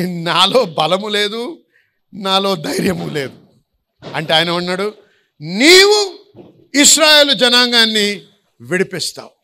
నాలో బలము లేదు నాలో ధైర్యము లేదు. అంటే ఆయన ఉన్నాడు నీవు ఇస్రాయేల్ జనాంగాన్ని విడిపిస్తావు.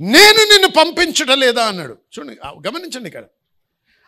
నేను నిన్ను పంపించడం లేదా అన్నాడు. చూడండి గమనించండి ఇక్కడ.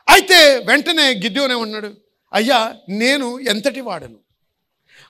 అయితే వెంటనే గిద్యోనే ఉన్నాడు. అయ్యా నేను ఎంతటి వాడను?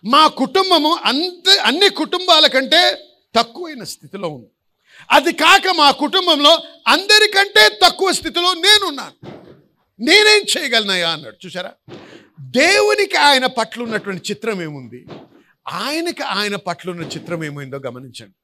మా కుటుంబము అంత అన్ని కుటుంబాల కంటే తక్కువైన స్థితిలో ఉంది అది కాక మా కుటుంబంలో అందరికంటే తక్కువ స్థితిలో నేనున్నాను. నేనేం చేయగలనయ్యా అన్నాడు. చూసారా దేవునికి ఆయన పట్ల ఉన్నటువంటి చిత్రం ఏముంది? ఆయనకి ఆయన పట్ల ఉన్న చిత్రం ఏమైందో గమనించండి.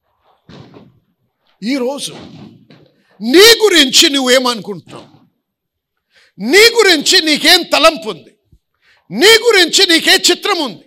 ఈరోజు నీ గురించి నువ్వేమనుకుంటున్నావు? నీ గురించి నీకేం తలంపు ఉంది? నీ గురించి నీకే చిత్రం ఉంది?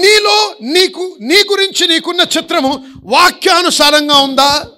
నీలో నీకు నీ గురించి నీకున్న చిత్రము వాక్యానుసారంగా ఉందా?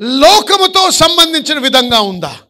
లోకముతో సంబంధించిన విధంగా ఉందా?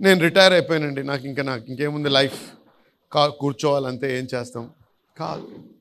నేను రిటైర్ అయిపోయానండి. నాకు ఇంకా నాకు ఇంకేముంది లైఫ్? కా కూర్చోవాలంతే ఏం చేస్తాం? కాదు.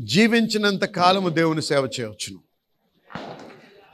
జీవించినంత కాలము దేవుని సేవ చేయవచ్చును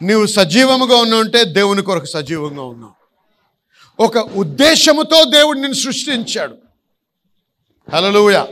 నీవు సజీవముగా ఉన్నావుంటే దేవుని కొరకు సజీవంగా ఉన్నావు. ఒక ఉద్దేశముతో దేవుడు నిన్ను సృష్టించాడు. హలలుయ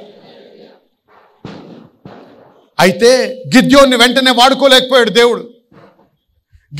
అయితే గిద్యోన్ని వెంటనే వాడుకోలేకపోయాడు దేవుడు.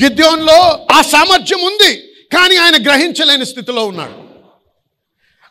గిద్యోన్లో ఆ సామర్థ్యం ఉంది కానీ ఆయన గ్రహించలేని స్థితిలో ఉన్నాడు.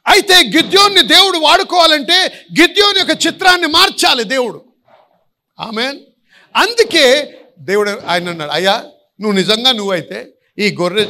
అయితే గిద్యోన్ని దేవుడు వాడుకోవాలంటే గిద్యోని యొక్క చిత్రాన్ని మార్చాలి దేవుడు. ఆమె అందుకే దేవుడు ఆయన అన్నాడు అయ్యా నువ్వు నిజంగా నువ్వైతే ఈ గొర్రె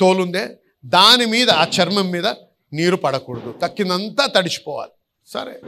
తోలుందే దాని మీద ఆ చర్మం మీద నీరు పడకూడదు. తక్కినంతా తడిచిపోవాలి. సరే.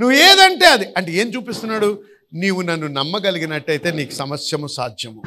నువ్వు ఏదంటే అది. అంటే ఏం చూపిస్తున్నాడు? నీవు నన్ను నమ్మగలిగినట్టయితే నీకు సమస్యము సాధ్యము.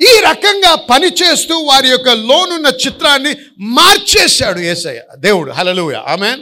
ఈ రకంగా పనిచేస్తూ వారి యొక్క లోనున్న చిత్రాన్ని మార్చేశాడు ఏసయ్య దేవుడు. Hallelujah amen.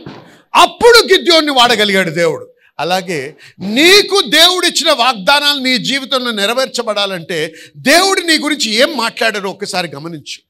అప్పుడు గిద్యోన్ని వాడగలిగాడు దేవుడు. అలాగే నీకు దేవుడిచ్చిన వాగ్దానాలు నీ జీవితంలో నెరవేర్చబడాలంటే దేవుడు నీ గురించి ఏం మాట్లాడారో ఒక్కసారి గమనించు.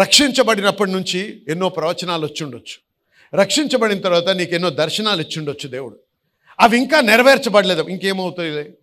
రక్షించబడినప్పటి నుంచి ఎన్నో ప్రవచనాలు వచ్చిండొచ్చు రక్షించబడిన తర్వాత నీకు ఎన్నో దర్శనాలు ఇచ్చిండొచ్చు దేవుడు. అవి ఇంకా నెరవేర్చబడలేదు. ఇంకేమవుతాయి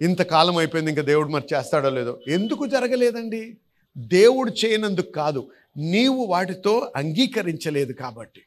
ఇంతకాలం అయిపోయింది ఇంకా దేవుడు మరి చేస్తాడో లేదో? ఎందుకు జరగలేదండి? దేవుడు చేయనందుకు కాదు. నీవు వాటితో అంగీకరించలేదు కాబట్టి.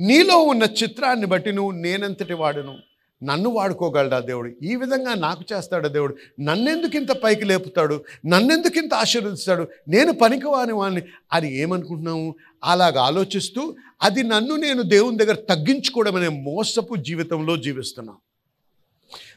నీలో ఉన్న చిత్రాన్ని బట్టి నువ్వు నేనంతటి వాడును? నన్ను వాడుకోగలడా దేవుడు? ఈ విధంగా నాకు చేస్తాడా దేవుడు? నన్నెందుకు ఇంత పైకి లేపుతాడు? నన్నెందుకు ఇంత ఆశీర్వదిస్తాడు? నేను పనికివాని వాడిని అని ఏమనుకుంటున్నాము అలాగ ఆలోచిస్తూ అది నన్ను నేను దేవుని దగ్గర తగ్గించుకోవడం అనే మోసపు జీవితంలో జీవిస్తున్నాం.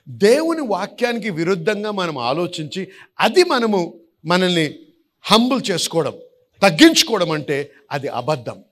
దేవుని వాక్యానికి విరుద్ధంగా మనం ఆలోచించి అది మనము మనల్ని హంబుల్ చేసుకోవడం తగ్గించుకోవడం అంటే అది అబద్ధం.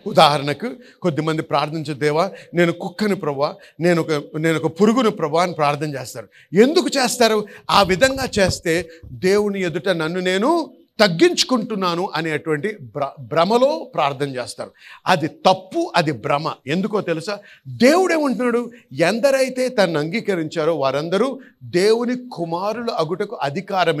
ఉదాహరణకు కొద్దిమంది ప్రార్థించే దేవా నేను కుక్కని ప్రభా నేను ఒక నేను ఒక పురుగును ప్రభా అని ప్రార్థన చేస్తారు. ఎందుకు చేస్తారు? ఆ విధంగా చేస్తే దేవుని ఎదుట నన్ను నేను తగ్గించుకుంటున్నాను అనేటువంటి భ్ర భ్రమలో ప్రార్థన చేస్తారు. అది తప్పు అది భ్రమ. ఎందుకో తెలుసా? దేవుడేమంటున్నాడు? ఎందరైతే తను అంగీకరించారో వారందరూ దేవుని కుమారులు అగుటకు అధికారం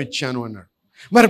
ఇచ్చాను అన్నాడు. మరి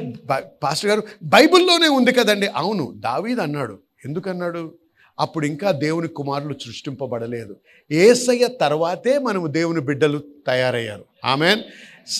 పాస్టర్ గారు బైబిల్లోనే ఉంది కదండి. అవును దావీద్ అన్నాడు ఎందుకన్నాడు? అప్పుడు ఇంకా దేవుని కుమారులు సృష్టింపబడలేదు. ఏసయ్య తర్వాతే మనము దేవుని బిడ్డలు తయారయ్యారు. ఆమెన్.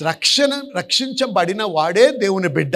రక్షణ రక్షించబడిన వాడే దేవుని బిడ్డ.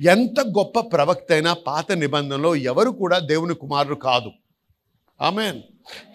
ఎంత గొప్ప ప్రవక్త అయినా పాత నిబంధనలో ఎవరు కూడా దేవుని కుమారుడు కాదు. ఆమెన్.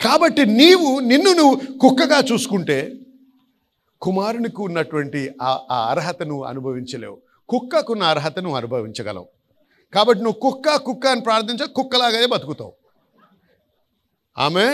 కాబట్టి నీవు నిన్ను నువ్వు కుక్కగా చూసుకుంటే కుమారునికి ఉన్నటువంటి ఆ ఆ అనుభవించలేవు. కుక్కకున్న అర్హతను అనుభవించగలవు. కాబట్టి నువ్వు కుక్క కుక్క అని ప్రార్థించా కుక్కలాగానే బతుకుతావు. ఆమె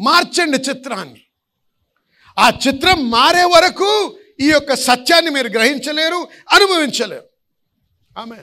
మార్చండి చిత్రాన్ని. ఆ చిత్రం మారే వరకు ఈ యొక్క సత్యాన్ని మీరు గ్రహించలేరు అనుభవించలేరు. ఆమె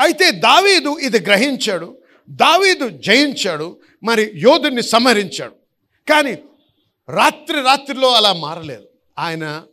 అయితే దావీదు ఇది గ్రహించాడు దావీదు జయించాడు మరి యోధుని సంహరించాడు. కానీ రాత్రి రాత్రిలో అలా మారలేదు. ఆయన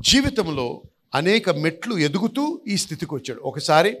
జీవితంలో అనేక మెట్లు ఎదుగుతూ ఈ స్థితికి వచ్చాడు. ఒకసారి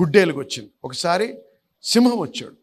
గుడ్డేలుగు వచ్చింది ఒకసారి సింహం వచ్చాడు.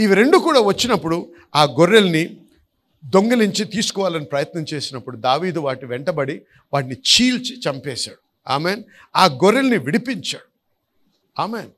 ఇవి రెండు కూడా వచ్చినప్పుడు ఆ గొర్రెల్ని దొంగలించి తీసుకోవాలని ప్రయత్నం చేసినప్పుడు దావీదు వాటి వెంటబడి వాటిని చీల్చి చంపేశాడు. ఆమెన్. ఆ గొర్రెల్ని విడిపించాడు. ఆమెన్.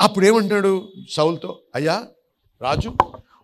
అప్పుడు ఏమంటాడు సౌల్తో? అయ్యా రాజు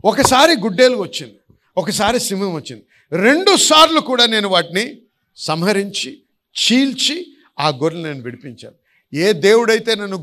ఒకసారి గుడ్డేలు వచ్చింది ఒకసారి సింహం వచ్చింది. రెండు సార్లు కూడా నేను వాటిని సంహరించి చీల్చి ఆ గొర్రెలు నేను విడిపించాను. ఏ దేవుడైతే నన్ను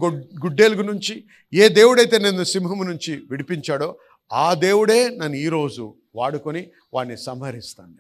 గుడ్డేలుగు నుంచి ఏ దేవుడైతే నన్ను సింహము నుంచి విడిపించాడో ఆ దేవుడే నన్ను ఈరోజు వాడుకొని వాడిని సంహరిస్తాను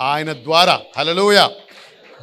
ఆయన ద్వారా హలలుయ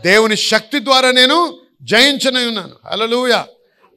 దేవుని శక్తి ద్వారా నేను జయించనే ఉన్నాను. హలలుయ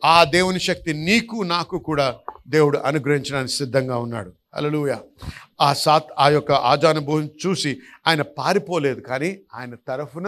ఆ దేవుని శక్తి నీకు నాకు కూడా దేవుడు అనుగ్రహించడానికి సిద్ధంగా ఉన్నాడు. హలలుయ ఆ సాత్ ఆ యొక్క ఆజానుభవం చూసి ఆయన పారిపోలేదు కానీ ఆయన తరఫున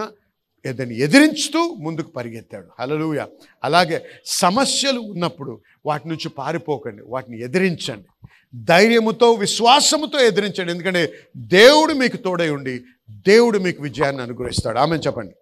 దాన్ని ఎదిరించుతూ ముందుకు పరిగెత్తాడు. హలలుయ అలాగే సమస్యలు ఉన్నప్పుడు వాటి నుంచి పారిపోకండి వాటిని ఎదిరించండి. ధైర్యముతో విశ్వాసముతో ఎదిరించండి. ఎందుకంటే దేవుడు మీకు తోడై ఉండి దేవుడు మీకు విజయాన్ని అనుగ్రహిస్తాడు. ఆమె చెప్పండి.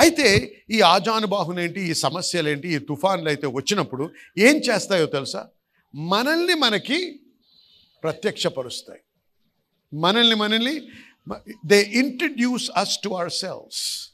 అయితే ఈ ఆజానుబాహునేంటి ఈ సమస్యలు ఏంటి ఈ తుఫాన్లు అయితే వచ్చినప్పుడు ఏం చేస్తాయో తెలుసా? మనల్ని మనకి ప్రత్యక్షపరుస్తాయి. మనల్ని మనల్ని they introduce us to our selves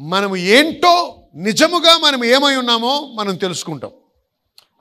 మనము ఏంటో నిజముగా మనం ఏమై ఉన్నామో మనం తెలుసుకుంటాం.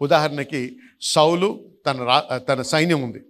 ఉదాహరణకి సౌలు తన రా తన సైన్యం ఉంది.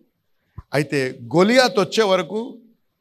అయితే గొలియాత్ వచ్చే వరకు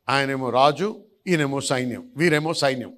ఆయనేమో రాజు ఈయనేమో సైన్యం వీరేమో సైన్యం.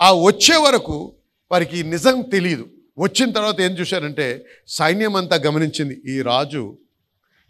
ఆ వచ్చే వరకు వారికి నిజం తెలియదు వచ్చిన తర్వాత ఏం చూశారంటే సైన్యం అంతా గమనించింది ఈ రాజు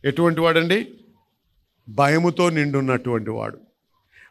ఎటువంటి వాడండి? భయముతో నిండున్నటువంటి వాడు.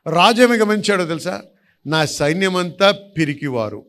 రాజు ఏమి గమనించాడో తెలుసా? నా సైన్యమంతా పిరికివారు.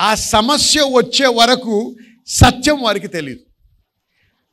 ఆ సమస్య వచ్చే వరకు సత్యం వారికి తెలియదు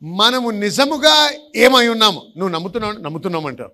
మనము నిజముగా ఏమై ఉన్నాము? నువ్వు నమ్ముతున్నావు నమ్ముతున్నామంటారు.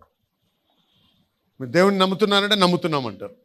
దేవుని నమ్ముతున్నారంటే నమ్ముతున్నామంటారు.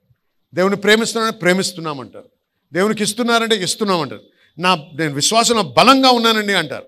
దేవుని ప్రేమిస్తున్నారంటే ప్రేమిస్తున్నామంటారు. దేవునికి ఇస్తున్నారంటే ఇస్తున్నామంటారు. నా నేను విశ్వాసంలో బలంగా ఉన్నానండి అంటారు.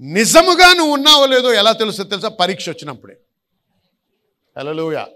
నిజముగా నువ్వు ఉన్నావో లేదో ఎలా తెలుసో తెలుసా? పరీక్ష వచ్చినప్పుడే. హలోయా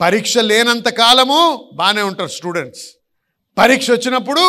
పరీక్ష లేనంత కాలము బాగానే ఉంటారు స్టూడెంట్స్. పరీక్ష వచ్చినప్పుడు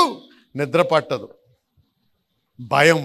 నిద్ర పట్టదు. భయం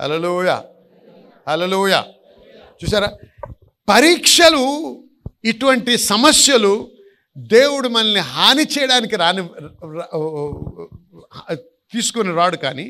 హలలోయ హలలోయ చూసారా పరీక్షలు ఇటువంటి సమస్యలు దేవుడు మనల్ని హాని చేయడానికి రాని తీసుకొని రాడు కానీ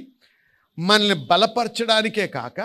మనల్ని బలపరచడానికే కాక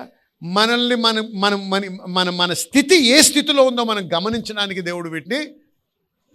మనల్ని మన మన మన మన మన స్థితి ఏ స్థితిలో ఉందో మనం గమనించడానికి దేవుడు వీటిని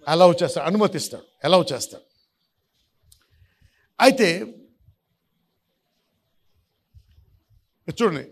అలౌ చేస్తాడు అనుమతిస్తాడు అలౌ చేస్తాడు. అయితే చూడండి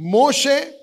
మోషే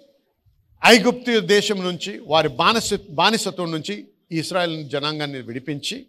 ఐగుప్తు దేశం నుంచి వారి బానిస బానిసత్వం నుంచి ఇస్రాయల్ జనాంగాన్ని విడిపించి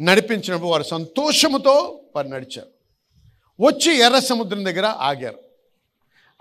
నడిపించినప్పుడు వారు సంతోషముతో వారు నడిచారు. వచ్చి ఎర్ర సముద్రం దగ్గర ఆగారు.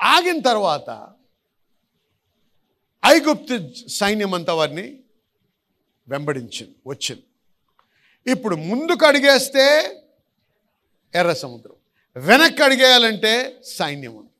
ఆగిన తర్వాత ఐగుప్తు సైన్యం అంతా వారిని వెంబడించింది వచ్చింది. ఇప్పుడు ముందుకు అడిగేస్తే ఎర్ర సముద్రం వెనక్కి అడిగేయాలంటే సైన్యం ఉంది.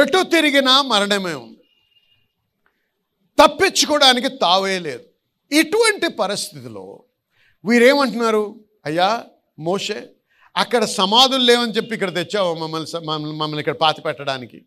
ఎటు తిరిగినా మరణమే ఉంది. తప్పించుకోవడానికి తావే లేదు. ఇటువంటి పరిస్థితిలో వీరేమంటున్నారు? అయ్యా మోషే అక్కడ సమాధులు లేవని చెప్పి ఇక్కడ తెచ్చావు మమ్మల్ని మమ్మల్ని మమ్మల్ని ఇక్కడ పాతి పెట్టడానికి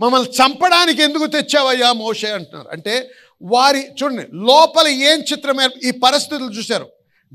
మమ్మల్ని చంపడానికి ఎందుకు తెచ్చావయ్యా మోషే అంటున్నారు. అంటే వారి చూడండి లోపల ఏం చిత్రం ఈ పరిస్థితులు చూశారు?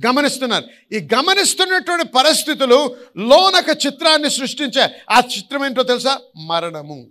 గమనిస్తున్నారు. ఈ గమనిస్తున్నటువంటి పరిస్థితులు లోనక చిత్రాన్ని సృష్టించే ఆ చిత్రం ఏంటో తెలుసా? మరణము.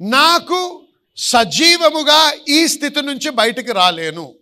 నాకు సజీవముగా ఈ స్థితి నుంచి బయటికి రాలేను.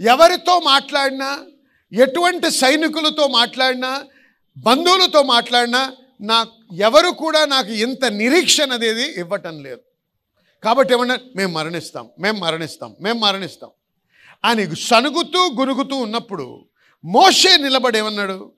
ఎవరితో మాట్లాడినా ఎటువంటి సైనికులతో మాట్లాడినా బంధువులతో మాట్లాడినా నా ఎవరు కూడా నాకు ఇంత నిరీక్షణ అనేది ఇవ్వటం లేదు. కాబట్టి ఏమన్నా మేము మరణిస్తాం మేము మరణిస్తాం మేము మరణిస్తాం. అని సనుగుతూ గురుగుతూ ఉన్నప్పుడు మోషే నిలబడేమన్నాడు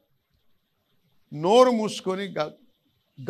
నోరు మూసుకొని గ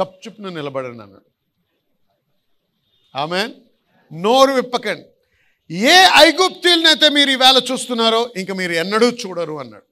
గప్చుప్ను నిలబడను అన్నాడు. ఆమె నోరు విప్పకండి. ఏ ఐగుప్తీలనైతే మీరు ఈవేళ చూస్తున్నారో ఇంక మీరు ఎన్నడూ చూడరు అన్నాడు.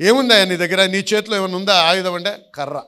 ఏముందా నీ దగ్గర? నీ చేతిలో ఏమైనా ఉందా? ఆయుధం అంటే కర్ర.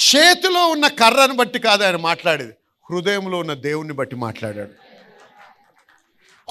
చేతిలో ఉన్న కర్రను బట్టి కాదు ఆయన మాట్లాడేది. హృదయంలో ఉన్న దేవుణ్ణి బట్టి మాట్లాడాడు.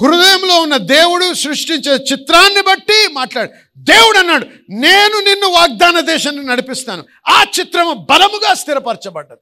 హృదయంలో ఉన్న దేవుడు సృష్టించే చిత్రాన్ని బట్టి మాట్లాడు. దేవుడు అన్నాడు నేను నిన్ను వాగ్దాన దేశాన్ని నడిపిస్తాను. ఆ చిత్రము బలముగా స్థిరపరచబడ్డది.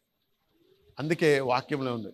అందుకే వాక్యంలో ఉంది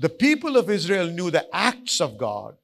the people of Israel knew the acts of God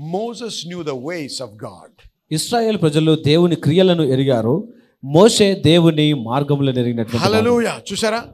Moses knew the ways of God Israel ప్రజలు దేవుని క్రియలను ఎరిగారు. మోసే దేవుని మార్గంలో ఎరిగినటువంటి హలలుయ చూసారా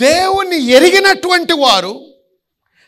దేవుణ్ణి ఎరిగినటువంటి వారు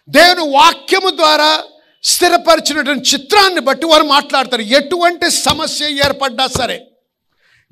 దేవుని వాక్యము ద్వారా స్థిరపరిచినటువంటి చిత్రాన్ని బట్టి వారు మాట్లాడతారు. ఎటువంటి సమస్య ఏర్పడ్డా సరే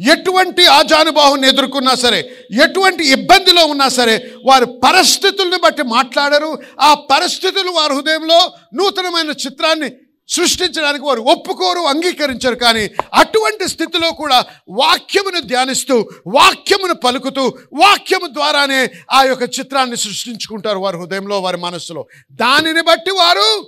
ఎటువంటి ఆజానుభావాన్ని ఎదుర్కొన్నా సరే ఎటువంటి ఇబ్బందిలో ఉన్నా సరే వారి పరిస్థితుల్ని బట్టి మాట్లాడరు. ఆ పరిస్థితులు వారి హృదయంలో నూతనమైన చిత్రాన్ని సృష్టించడానికి వారు ఒప్పుకోరు అంగీకరించరు కానీ అటువంటి స్థితిలో కూడా వాక్యమును ధ్యానిస్తూ వాక్యమును పలుకుతూ వాక్యము ద్వారానే ఆ యొక్క చిత్రాన్ని సృష్టించుకుంటారు వారి హృదయంలో వారి మనస్సులో. దానిని బట్టి వారు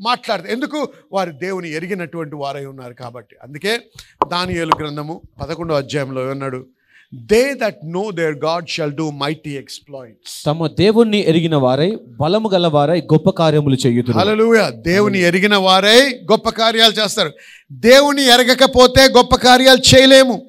మాట్లాడతారు ఎందుకు? వారు దేవుని ఎరిగినటువంటి వారై ఉన్నారు కాబట్టి. అందుకే దానియేలు గ్రంథము పదకొండో అధ్యాయంలో ఏమన్నాడు? They that know their God shall do mighty exploits తమ దేవుణ్ణి ఎరిగిన వారై బలము గల వారై గొప్ప కార్యములు చేయుదురు. హల్లెలూయ దేవుని ఎరిగిన వారై గొప్ప కార్యాలు చేస్తారు. దేవుని ఎరగకపోతే గొప్ప కార్యాలు చేయలేము.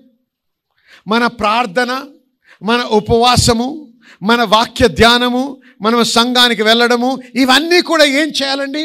మన ప్రార్థన మన ఉపవాసము మన వాక్య ధ్యానము మనం సంఘానికి వెళ్ళడము ఇవన్నీ కూడా ఏం చేయాలండి?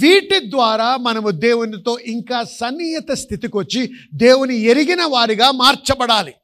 వీటి ద్వారా మనము దేవునితో ఇంకా సన్నిహిత స్థితికి వచ్చి దేవుని ఎరిగిన వారిగా మార్చబడాలి.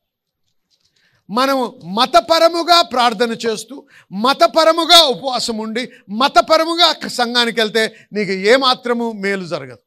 మనము మతపరముగా ప్రార్థన చేస్తూ మతపరముగా ఉపవాసం ఉండి మతపరముగా సంఘానికి వెళ్తే నీకు ఏమాత్రము మేలు జరగదు.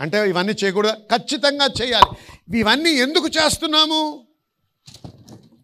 అంటే ఇవన్నీ చేయకూడదు. ఖచ్చితంగా చేయాలి. ఇవన్నీ ఎందుకు చేస్తున్నాము?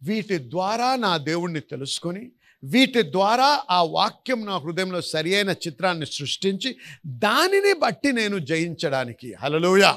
వీటి ద్వారా నా దేవుణ్ణి తెలుసుకొని వీటి ద్వారా ఆ వాక్యం నా హృదయంలో సరి అయిన చిత్రాన్ని సృష్టించి దానిని బట్టి నేను జయించడానికి. హలలోయ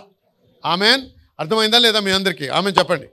ఆమెన్. అర్థమైందా లేదా మీ అందరికీ? ఆమె చెప్పండి.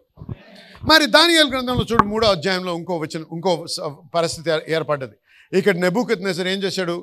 మరి దానియల్ గ్రంథంలో చూడు మూడో అధ్యాయంలో ఇంకో వచ్చిన ఇంకో పరిస్థితి ఏర్పడ్డది. ఇక్కడ నెబుకత్ నెసర్ ఏం చేశాడు?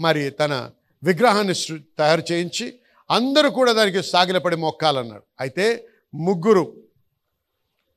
మరి తన విగ్రహాన్ని తయారు చేయించి అందరూ కూడా దానికి సాగిలపడి మొక్కాలన్నాడు. అయితే ముగ్గురు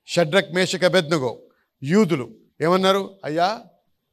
షడ్రక్ మేషక బెద్నగో యూదులు ఏమన్నారు? అయ్యా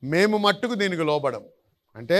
మేము మట్టుకు దీనికి లోబడం. అంటే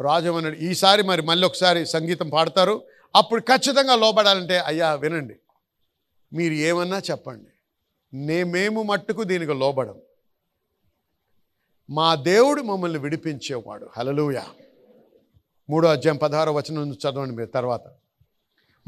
రాజు అన్నాడు ఈసారి మరి మళ్ళీ ఒకసారి సంగీతం పాడతారు అప్పుడు ఖచ్చితంగా లోబడాలంటే అయ్యా వినండి. మీరు ఏమన్నా చెప్పండి. నేమేము మట్టుకు దీనికి లోబడం మా దేవుడు మమ్మల్ని విడిపించేవాడు. హలలుయ మూడో అధ్యాయం పదహారో వచనం చదవండి మీరు తర్వాత.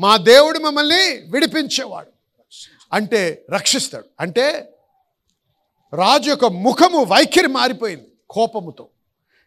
మా దేవుడు మమ్మల్ని విడిపించేవాడు. అంటే రక్షిస్తాడు. అంటే రాజు యొక్క ముఖము వైఖరి మారిపోయింది కోపముతో.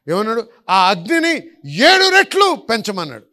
ఏమన్నాడు? ఆ అగ్నిని ఏడు రెట్లు పెంచమన్నాడు.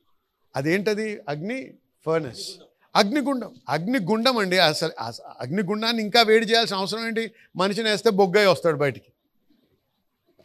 అదేంటది? అగ్ని? ఫర్నెస్ అగ్నిగుండం. అగ్నిగుండం అండి అసలు అగ్నిగుండాన్ని ఇంకా వేడి చేయాల్సిన అవసరం ఏంటి? మనిషిని వేస్తే బొగ్గై వస్తాడు బయటికి.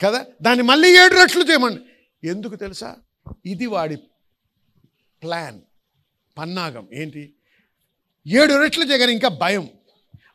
కదా? దాన్ని మళ్ళీ ఏడు రెట్లు చేయమండి ఎందుకు తెలుసా? ఇది వాడి ప్లాన్. పన్నాగం. ఏంటి? ఏడు రెట్లు చేయగానే ఇంకా భయం.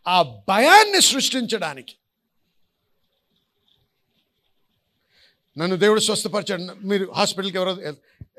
ఆ భయాన్ని సృష్టించడానికి. నన్ను దేవుడు స్వస్థపరచాడు. మీరు హాస్పిటల్కి ఎవరో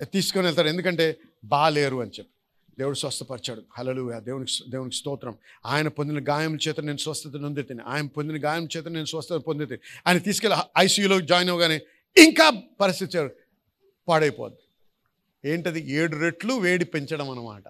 తీసుకొని వెళ్తారు. ఎందుకంటే బాలేరు అని చెప్పి. దేవుడు స్వస్థపరిచాడు. హలలు దేవునికి దేవునికి స్తోత్రం. ఆయన పొందిన గాయం చేత నేను స్వస్థత నొందితిని. ఆయన పొందిన గాయం చేత నేను స్వస్థత పొందితే ఆయన తీసుకెళ్ళి ఐసీయూలో జాయిన్ అవ్వగానే ఇంకా పరిస్థితి పాడైపోద్ది. ఏంటది? ఏడు రెట్లు వేడి పెంచడం అన్నమాట.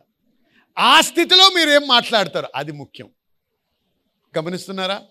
ఆ స్థితిలో మీరు ఏం మాట్లాడతారు? అది ముఖ్యం. గమనిస్తున్నారా?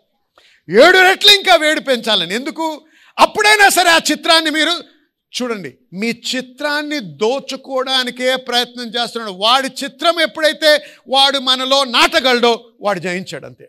ఏడు రెట్లు ఇంకా వేడి పెంచాలని. ఎందుకు? అప్పుడైనా సరే ఆ చిత్రాన్ని మీరు చూడండి మీ చిత్రాన్ని దోచుకోవడానికే ప్రయత్నం చేస్తున్నాడు. వాడి చిత్రం ఎప్పుడైతే వాడు మనలో నాటగలడో వాడు జయించాడు అంతే.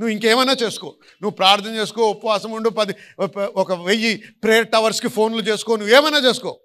నువ్వు ఇంకేమైనా చేసుకో. నువ్వు ప్రార్థన చేసుకో ఉపవాసం ఉండు పది ఒక- వెయ్యి ప్రేయర్ టవర్స్కి ఫోన్లు చేసుకో నువ్వు ఏమైనా చేసుకో.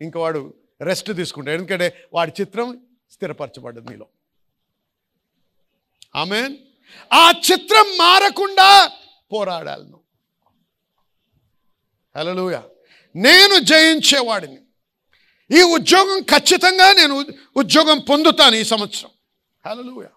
ఇంకా వాడు రెస్ట్ తీసుకుంటాడు. ఎందుకంటే వాడి చిత్రం స్థిరపరచబడ్డది నీలో. ఆమె ఆ చిత్రం మారకుండా పోరాడాలి నువ్వు. హల్లెలూయా. నేను జయించేవాడిని. ఈ ఉద్యోగం ఖచ్చితంగా నేను ఉ- ఉద్యోగం పొందుతాను ఈ సంవత్సరం. హల్లెలూయా.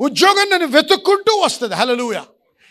ఉద్యోగం నేను వెతుక్కుంటూ వస్తుంది. హల్లెలూయా.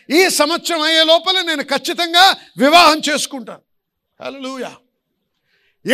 ఈ సంవత్సరం అయ్యే లోపల నేను ఖచ్చితంగా వివాహం చేసుకుంటాను. హల్లెలూయా.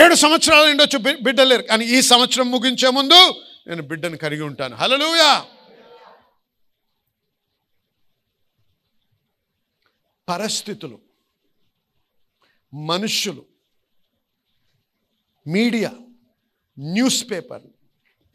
ఏడు సంవత్సరాలు ఉండొచ్చు బిడ్డలేరు కానీ ఈ సంవత్సరం ముగించే ముందు నేను బిడ్డను కలిగి ఉంటాను. హలలుయా పరిస్థితులు. మనుష్యులు మీడియా న్యూస్ పేపర్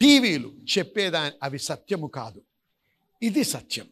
టీవీలు చెప్పేదా అవి సత్యము కాదు. ఇది సత్యం.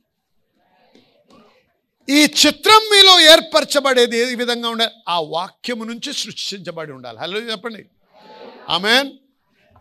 ఈ చిత్రం మీలో ఏర్పరచబడేది ఏ విధంగా ఉండాలి ఆ వాక్యము నుంచి సృష్టించబడి ఉండాలి. హలో చెప్పండి. ఆమెన్.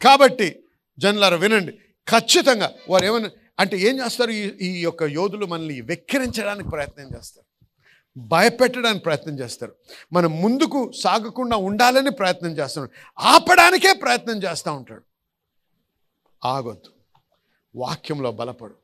కాబట్టి జన్లారా వినండి. ఖచ్చితంగా వారు ఏమన్నా అంటే ఏం చేస్తారు? ఈ ఈ యొక్క యోధులు మనల్ని వెక్కిరించడానికి ప్రయత్నం చేస్తారు. భయపెట్టడానికి ప్రయత్నం చేస్తారు. మనం ముందుకు సాగకుండా ఉండాలని ప్రయత్నం చేస్తున్నాడు. ఆపడానికే ప్రయత్నం చేస్తూ ఉంటాడు. ఆగొద్దు. వాక్యంలో బలపడు.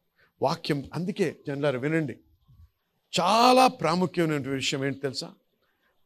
వాక్యం అందుకే జనలారు వినండి. చాలా ప్రాముఖ్యమైన విషయం ఏంటి తెలుసా?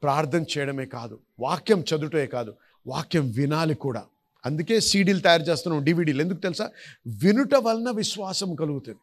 ప్రార్థన చేయడమే కాదు. వాక్యం చదువుటే కాదు. వాక్యం వినాలి కూడా. అందుకే సీడీలు తయారు చేస్తున్నాం. డివిడీలు. ఎందుకు తెలుసా? వినుట వలన విశ్వాసం కలుగుతుంది.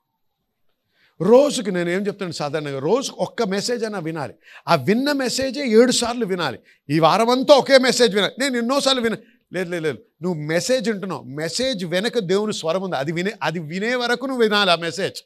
రోజుకి నేను ఏం చెప్తాను సాధారణంగా రోజు ఒక్క మెసేజ్ అయినా వినాలి. ఆ విన్న మెసేజే ఏడు సార్లు వినాలి. ఈ వారం అంతా ఒకే మెసేజ్ వినాలి. నేను ఎన్నోసార్లు విన లేదు లేదు లేదు. నువ్వు మెసేజ్ వింటున్నావు. మెసేజ్ వెనక దేవుని స్వరం ఉంది. అది వినే అది వినే వరకు నువ్వు వినాలి ఆ మెసేజ్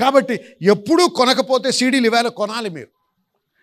కాబట్టి ఎప్పుడూ కొనకపోతే సీడీలు ఇవాళ కొనాలి మీరు.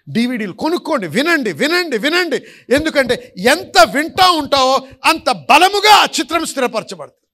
డివిడీలు కొనుక్కోండి వినండి వినండి వినండి. ఎందుకంటే ఎంత వింటా ఉంటావో అంత బలముగా ఆ చిత్రం స్థిరపరచబడుతుంది.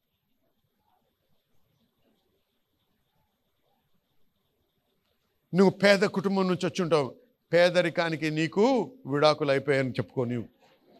నువ్వు పేద కుటుంబం నుంచి వచ్చి ఉంటావు. పేదరికానికి నీకు విడాకులు అయిపోయాయని చెప్పుకో నీవు.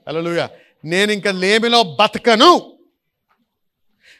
అలలుయ నేను ఇంకా లేమిలో బతకను.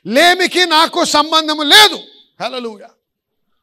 లేమికి నాకు సంబంధము లేదు. హలలుయ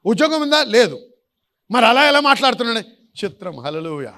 ఉద్యోగం ఉందా? లేదు. మరి అలా ఎలా మాట్లాడుతున్నాడు? చిత్రం. హలలుయ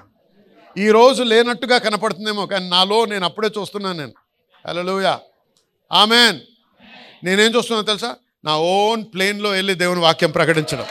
ఈరోజు లేనట్టుగా కనపడుతుందేమో కానీ నాలో నేను అప్పుడే చూస్తున్నాను నేను. Hallelujah amen. నేనేం చూస్తున్నాను తెలుసా? నా ఓన్ ప్లేన్లో వెళ్ళి దేవుని వాక్యం ప్రకటించడం.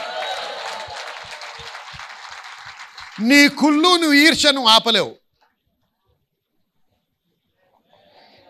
నీ కుళ్ళు నువ్వు ఈర్షను నువ్వు ఆపలేవు.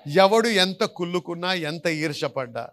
ఎవడు ఎంత కుళ్ళుకున్నా ఎంత ఈర్షపడ్డా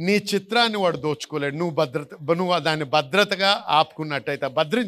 నీ చిత్రాన్ని వాడు దోచుకోలేడు. నువ్వు భద్రత నువ్వు దాన్ని భద్రతగా ఆపుకున్నట్టయితే భద్ర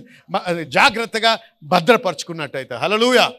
జాగ్రత్తగా భద్రపరుచుకున్నట్టయితే. హలలుయా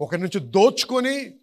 ఒకరి నుంచి దోచుకొని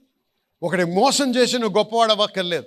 ఒకటి మోసం చేసి నువ్వు గొప్పవాడు అవ్వక్కర్లేదు.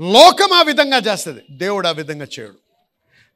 లోకం ఆ విధంగా చేస్తుంది. దేవుడు ఆ విధంగా చేయడు.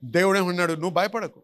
దేవుడే ఉన్నాడు నువ్వు భయపడకు.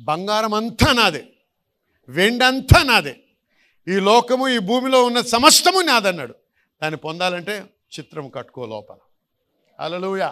బంగారం అంతా నాదే. వెండంతా నాదే. ఈ లోకము ఈ భూమిలో ఉన్న సమస్తము నాదన్నాడు. దాన్ని పొందాలంటే చిత్రం కట్టుకో లోపల. అలలుయా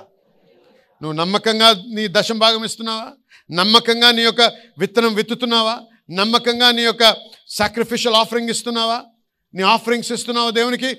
నువ్వు నమ్మకంగా నీ దశం భాగం ఇస్తున్నావా? నమ్మకంగా నీ యొక్క విత్తనం విత్తుతున్నావా? నమ్మకంగా నీ యొక్క సాక్రిఫిషియల్ ఆఫరింగ్ ఇస్తున్నావా? నీ ఆఫరింగ్స్ ఇస్తున్నావా దేవునికి?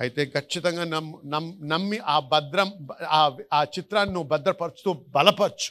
అయితే ఖచ్చితంగా నమ్ నమ్మి ఆ భద్రం ఆ ఆ చిత్రాన్ని నువ్వు భద్రపరుచుతూ బలపరచు.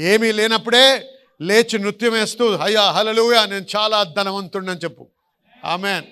ఏమీ లేనప్పుడే లేచి నృత్యం వేస్తూ అయ్యా హలలుయా నేను చాలా ధనవంతుడిని చెప్పు. ఆమె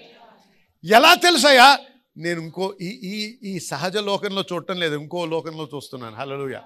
ఎలా తెలుసయ్యా? నేను ఇంకో ఈ ఈ ఈ సహజ లోకంలో చూడటం లేదు ఇంకో లోకంలో చూస్తున్నాను. హలలుయా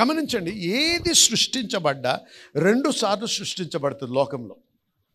గమనించండి ఏది సృష్టించబడ్డా రెండు సార్లు సృష్టించబడుతుంది లోకంలో.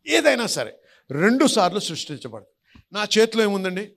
ఏదైనా సరే రెండు సార్లు సృష్టించబడుతుంది. నా చేతిలో ఏముందండి?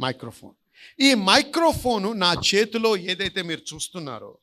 మైక్రోఫోన్. ఈ మైక్రోఫోను నా చేతిలో ఏదైతే మీరు చూస్తున్నారో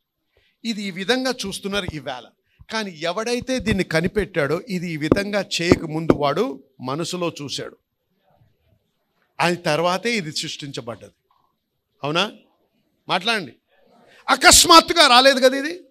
ఇది ఈ విధంగా చూస్తున్నారు ఈవేళ కానీ ఎవడైతే దీన్ని కనిపెట్టాడో ఇది ఈ విధంగా చేయక ముందు వాడు మనసులో చూశాడు. అది తర్వాతే ఇది సృష్టించబడ్డది. అవునా? మాట్లాడండి. అకస్మాత్తుగా రాలేదు కదా ఇది?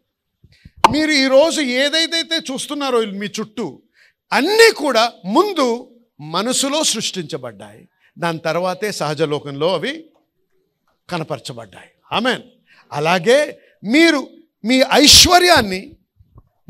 మీరు ఈరోజు ఏదైతే చూస్తున్నారో మీ చుట్టూ అన్నీ కూడా ముందు మనసులో సృష్టించబడ్డాయి. దాని తర్వాతే సహజ లోకంలో అవి కనపరచబడ్డాయి. ఆమెన్. అలాగే మీరు మీ ఐశ్వర్యాన్ని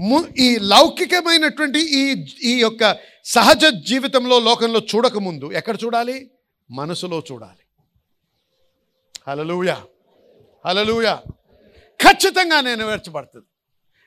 ము ఈ లౌకికమైనటువంటి ఈ ఈ యొక్క సహజ జీవితంలో లోకంలో చూడకముందు ఎక్కడ చూడాలి? మనసులో చూడాలి. హలలుయా హలలుయా ఖచ్చితంగా నెరవేర్చబడుతుంది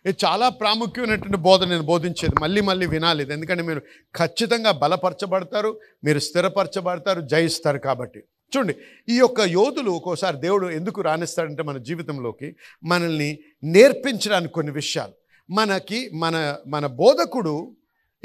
ఇది చాలా ప్రాముఖ్యమైనటువంటి బోధ నేను బోధించేది. మళ్ళీ మళ్ళీ వినాలి ఎందుకంటే మీరు ఖచ్చితంగా బలపరచబడతారు మీరు స్థిరపరచబడతారు జయిస్తారు కాబట్టి. చూడండి ఈ యొక్క యోధులు ఒక్కోసారి దేవుడు ఎందుకు రాణిస్తాడంటే మన జీవితంలోకి మనల్ని నేర్పించడానికి కొన్ని విషయాలు. మనకి మన మన బోధకుడు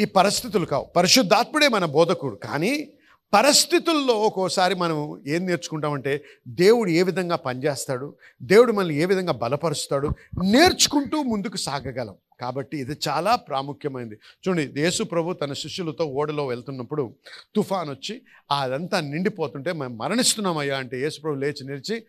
ఈ పరిస్థితులు కావు. పరిశుద్ధాత్ముడే మన బోధకుడు. కానీ పరిస్థితుల్లో ఒక్కోసారి మనం ఏం నేర్చుకుంటామంటే దేవుడు ఏ విధంగా పనిచేస్తాడు దేవుడు మనల్ని ఏ విధంగా బలపరుస్తాడు నేర్చుకుంటూ ముందుకు సాగగలం. కాబట్టి ఇది చాలా ప్రాముఖ్యమైనది. చూడండి యేసు ప్రభు తన శిష్యులతో ఓడలో వెళ్తున్నప్పుడు తుఫాన్ వచ్చి అదంతా నిండిపోతుంటే మేము మరణిస్తున్నామయ్యా అంటే యేసు ప్రభు లేచి నిలిచి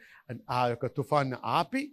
ఆ యొక్క తుఫాన్ని ఆపి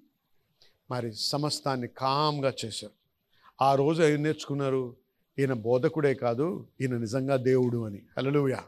మరి సమస్తాన్ని కామ్గా చేశారు. ఆ రోజు ఏం నేర్చుకున్నారు? ఈయన బోధకుడే కాదు ఈయన నిజంగా దేవుడు అని. హల్లెలూయా.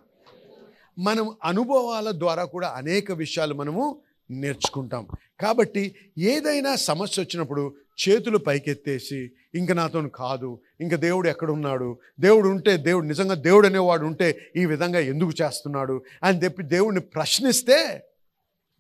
మనం అనుభవాల ద్వారా కూడా అనేక విషయాలు మనము నేర్చుకుంటాం. కాబట్టి ఏదైనా సమస్య వచ్చినప్పుడు చేతులు పైకెత్తేసి ఇంక నాతో కాదు ఇంక దేవుడు ఎక్కడున్నాడు దేవుడు ఉంటే దేవుడు నిజంగా దేవుడు అనేవాడు ఉంటే ఈ విధంగా ఎందుకు చేస్తున్నాడు? అని చెప్పి దేవుడిని ప్రశ్నిస్తే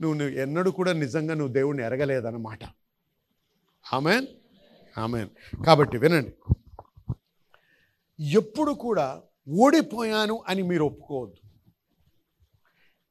నువ్వు నువ్వు ఎన్నడూ కూడా నిజంగా నువ్వు దేవుడిని ఎరగలేదన్నమాట. ఆమెన్? ఆమెన్. కాబట్టి వినండి. ఎప్పుడు కూడా ఓడిపోయాను అని మీరు ఒప్పుకోవద్దు.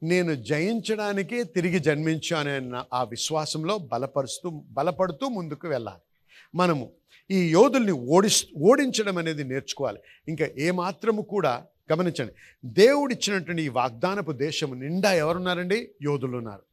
నేను జయించడానికే తిరిగి జన్మించాను అన్న ఆ విశ్వాసంలో బలపరుస్తూ బలపడుతూ ముందుకు వెళ్ళాలి. మనము ఈ యోధుల్ని ఓడిస్ ఓడించడం అనేది నేర్చుకోవాలి. ఇంకా ఏమాత్రము కూడా గమనించండి. దేవుడిచ్చినటువంటి ఈ వాగ్దానపు దేశం నిండా ఎవరున్నారండి? యోధులు ఉన్నారు.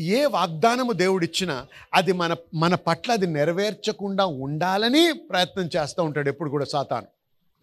ఏ వాగ్దానము దేవుడిచ్చినా అది మన మన పట్ల అది నెరవేర్చకుండా ఉండాలని ప్రయత్నం చేస్తూ ఉంటాడు ఎప్పుడు కూడా సాతాను.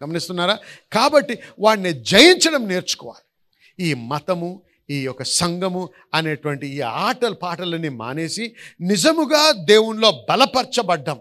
గమనిస్తున్నారా? కాబట్టి వాడిని జయించడం నేర్చుకోవాలి. ఈ మతము ఈ యొక్క సంఘము అనేటువంటి ఈ ఆటల పాటలని మానేసి నిజముగా దేవునిలో బలపరచబడ్డం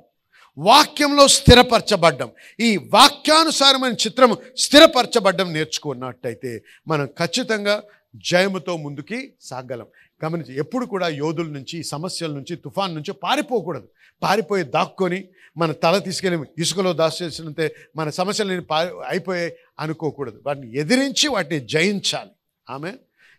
వాక్యంలో స్థిరపరచబడ్డం ఈ వాక్యానుసారమైన చిత్రము స్థిరపరచబడ్డం నేర్చుకున్నట్టయితే మనం ఖచ్చితంగా జయముతో ముందుకి సాగలం. గమనించి ఎప్పుడు కూడా యోధుల నుంచి సమస్యల నుంచి తుఫాన్ నుంచి పారిపోకూడదు. పారిపోయి దాక్కొని మన తల తీసుకెళ్ళి ఇసుకలో దాచేసినంతే మన సమస్యలని పారి అయిపోయాయి అనుకోకూడదు. వాటిని ఎదిరించి వాటిని జయించాలి. ఆమె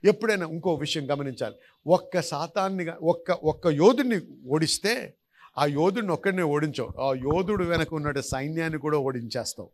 ఎప్పుడైనా ఇంకో విషయం గమనించాలి. ఒక్క శాతాన్ని ఒక్క ఒక్క యోధుడిని ఓడిస్తే ఆ యోధుడిని ఒక్కడినే ఓడించావు. ఆ యోధుడు వెనక ఉన్న సైన్యాన్ని కూడా ఓడించేస్తావు.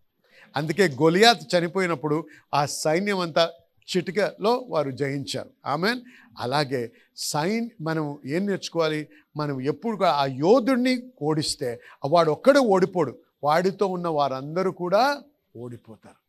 అందుకే గొలియాత్ చనిపోయినప్పుడు ఆ సైన్యం అంతా చిటికలో వారు జయించారు. ఆమె అలాగే సైన్ మనం ఏం నేర్చుకోవాలి? మనం ఎప్పుడు కూడా ఆ యోధుడిని ఓడిస్తే వాడు ఒక్కడే ఓడిపోడు. వాడితో ఉన్న వారందరూ కూడా ఓడిపోతారు.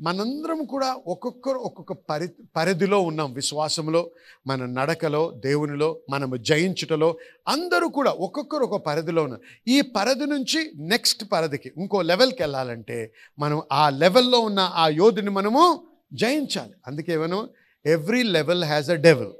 మనందరం కూడా ఒక్కొక్కరు ఒక్కొక్క పరి పరిధిలో ఉన్నాం. విశ్వాసంలో మన నడకలో దేవునిలో మనము జయించుటలో అందరూ కూడా ఒక్కొక్కరు ఒక పరిధిలో ఉన్నారు. ఈ పరిధి నుంచి నెక్స్ట్ పరిధికి ఇంకో లెవెల్కి వెళ్ళాలంటే మనం ఆ లెవెల్లో ఉన్న ఆ యోధుని మనము జయించాలి. అందుకే మనం every level has a devil.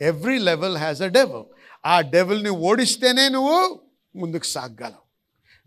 Every level has a devil. ఆ డెవల్ని ఓడిస్తేనే నువ్వు ముందుకు సాగలవు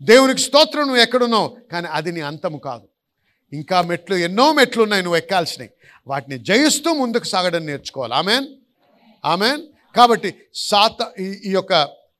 దేవునికి స్తోత్రం నువ్వు ఎక్కడున్నావు? కానీ అది నీ అంతము కాదు. ఇంకా మెట్లు ఎన్నో మెట్లు ఉన్నాయి నువ్వు ఎక్కాల్సినవి. వాటిని జయిస్తూ ముందుకు సాగడం నేర్చుకోవాలి. ఆమెన్? ఆమెన్? కాబట్టి సాత ఈ ఈ యొక్క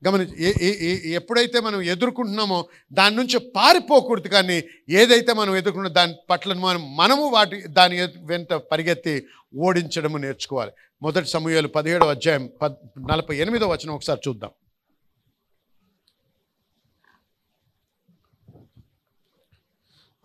గమనించి ఏ- ఎప్పుడైతే మనం ఎదుర్కొంటున్నామో దాని నుంచి పారిపోకూడదు కానీ ఏదైతే మనం ఎదుర్కొన్న దాని పట్ల మనం మనము వాటి దాని వెంట పరిగెత్తి ఓడించడము నేర్చుకోవాలి. మొదటి సమయాలు పదిహేడవ అధ్యాయం పద్ నలభై ఎనిమిదో వచనం ఒకసారి చూద్దాం.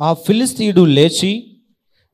ఆ ఫిలిస్తీయుడు లేచి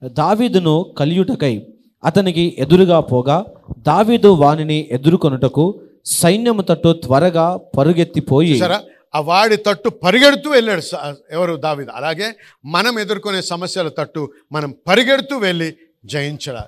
దావీదును కలియుటకై అతనికి ఎదురుగా పోగా దావీదు వానిని ఎదుర్కొనుటకు సైన్యము తట్టు త్వరగా పరుగెత్తిపోయి ఆ వాడి తట్టు పరిగెడుతూ వెళ్ళాడు స- ఎవరు? దావిద. అలాగే మనం ఎదుర్కొనే సమస్యల తట్టు మనం పరిగెడుతూ వెళ్ళి జయించడా?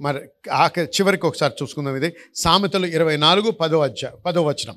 మరి ఆఖరి చివరికి ఒకసారి చూసుకుందాం ఇది. సామెతలు ఇరవై నాలుగు పదో అధ్యాయ పదో వచనం.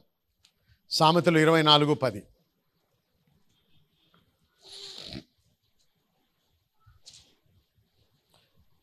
సామెతలు ఇరవై నాలుగు పది.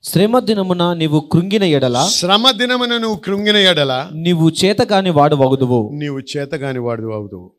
శ్రమ దినమున నీవు కృంగిన ఎడల శ్రమ దినమున నువ్వు కృంగిన ఎడల నీవు చేతకాని వాడు వగుదువు నీవు చేతగాని వాడు అవుదువు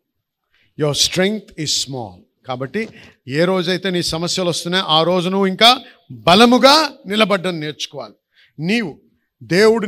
యువర్ స్ట్రెంగ్త్ ఈజ్ స్మాల్ కాబట్టి ఏ రోజైతే నీ సమస్యలు వస్తున్నాయో ఆ రోజు నువ్వు ఇంకా బలముగా నిలబడ్డం నేర్చుకోవాలి. నీవు దేవుడు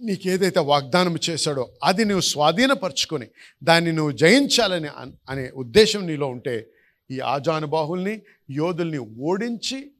నీకు ఏదైతే వాగ్దానం చేశాడో అది నువ్వు స్వాధీనపరచుకొని దాన్ని నువ్వు జయించాలని అనే ఉద్దేశం నీలో ఉంటే ఈ ఆజానుబాహుల్ని యోధుల్ని ఓడించి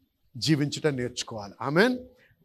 జీవించటం నేర్చుకోవాలి. ఆమెన్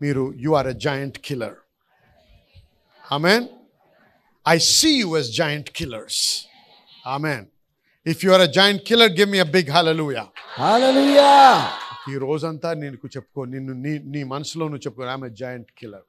మీరు you are a giant killer amen you as giant killers. Amen. If you are a giant killer, give me a big hallelujah. హల్లెలూయా ఈ రోజంతా నేను చెప్పుకో నిన్ను నీ నీ మనసులో నువ్వు చెప్పుకో I'm a giant killer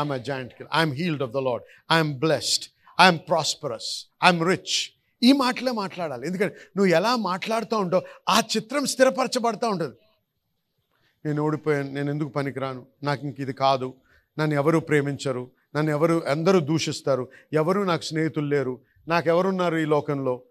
I'm a giant killer I'm healed of the lord I'm blessed I'm prosperous I'm rich ఈ మాటలే మాట్లాడాలి. ఎందుకంటే నువ్వు ఎలా మాట్లాడుతూ ఉంటావు ఆ చిత్రం స్థిరపరచబడతా ఉంటుంది. నేను ఓడిపోయాను నేను ఎందుకు పనికిరాను? నాకు ఇంక ఇది కాదు. నన్ను ఎవరు ప్రేమించరు? నన్ను ఎవరు అందరూ దూషిస్తారు? ఎవరు నాకు స్నేహితులు లేరు? నాకు ఎవరున్నారు ఈ లోకంలో?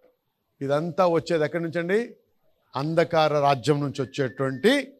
ఇదంతా వచ్చేది ఎక్కడి నుంచి అండి అంధకార రాజ్యం నుంచి వచ్చేటువంటి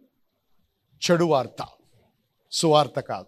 చెడు వార్త. సువార్త కాదు.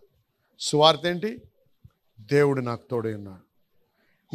సువార్త ఏంటి? దేవుడు నాకు తోడై ఉన్నాడు.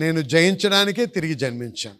నేను జయించడానికే తిరిగి జన్మించాను.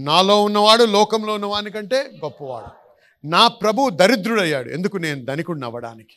నాలో ఉన్నవాడు లోకంలో ఉన్నవానికంటే గొప్పవాడు. నా ప్రభు దరిద్రుడయ్యాడు. ఎందుకు నేను ధనికుడిని అవ్వడానికి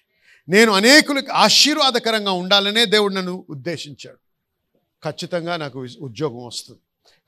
నేను అనేకులకు ఆశీర్వాదకరంగా ఉండాలనే దేవుడు నన్ను ఉద్దేశించాడు. ఖచ్చితంగా నాకు ఉద్యోగం వస్తుంది.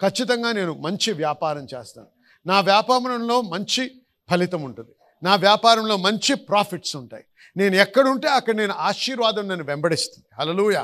ఖచ్చితంగా నేను మంచి వ్యాపారం చేస్తాను. నా వ్యాపారంలో మంచి ఫలితం ఉంటుంది. నా వ్యాపారంలో మంచి ప్రాఫిట్స్ ఉంటాయి. నేను ఎక్కడుంటే అక్కడ నేను ఆశీర్వాదం నన్ను వెంబడిస్తుంది. హలలుయ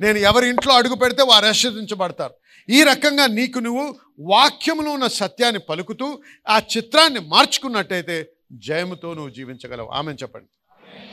నేను ఎవరి ఇంట్లో అడుగు పెడితే వారు ఆశీర్వదించబడతారు. ఈ రకంగా నీకు నువ్వు వాక్యములో ఉన్న సత్యాన్ని పలుకుతూ ఆ చిత్రాన్ని మార్చుకున్నట్టయితే జయముతో నువ్వు జీవించగలవు. ఆమె చెప్పండి.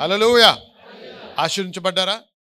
హలలుయ ఆశీర్వించబడ్డారా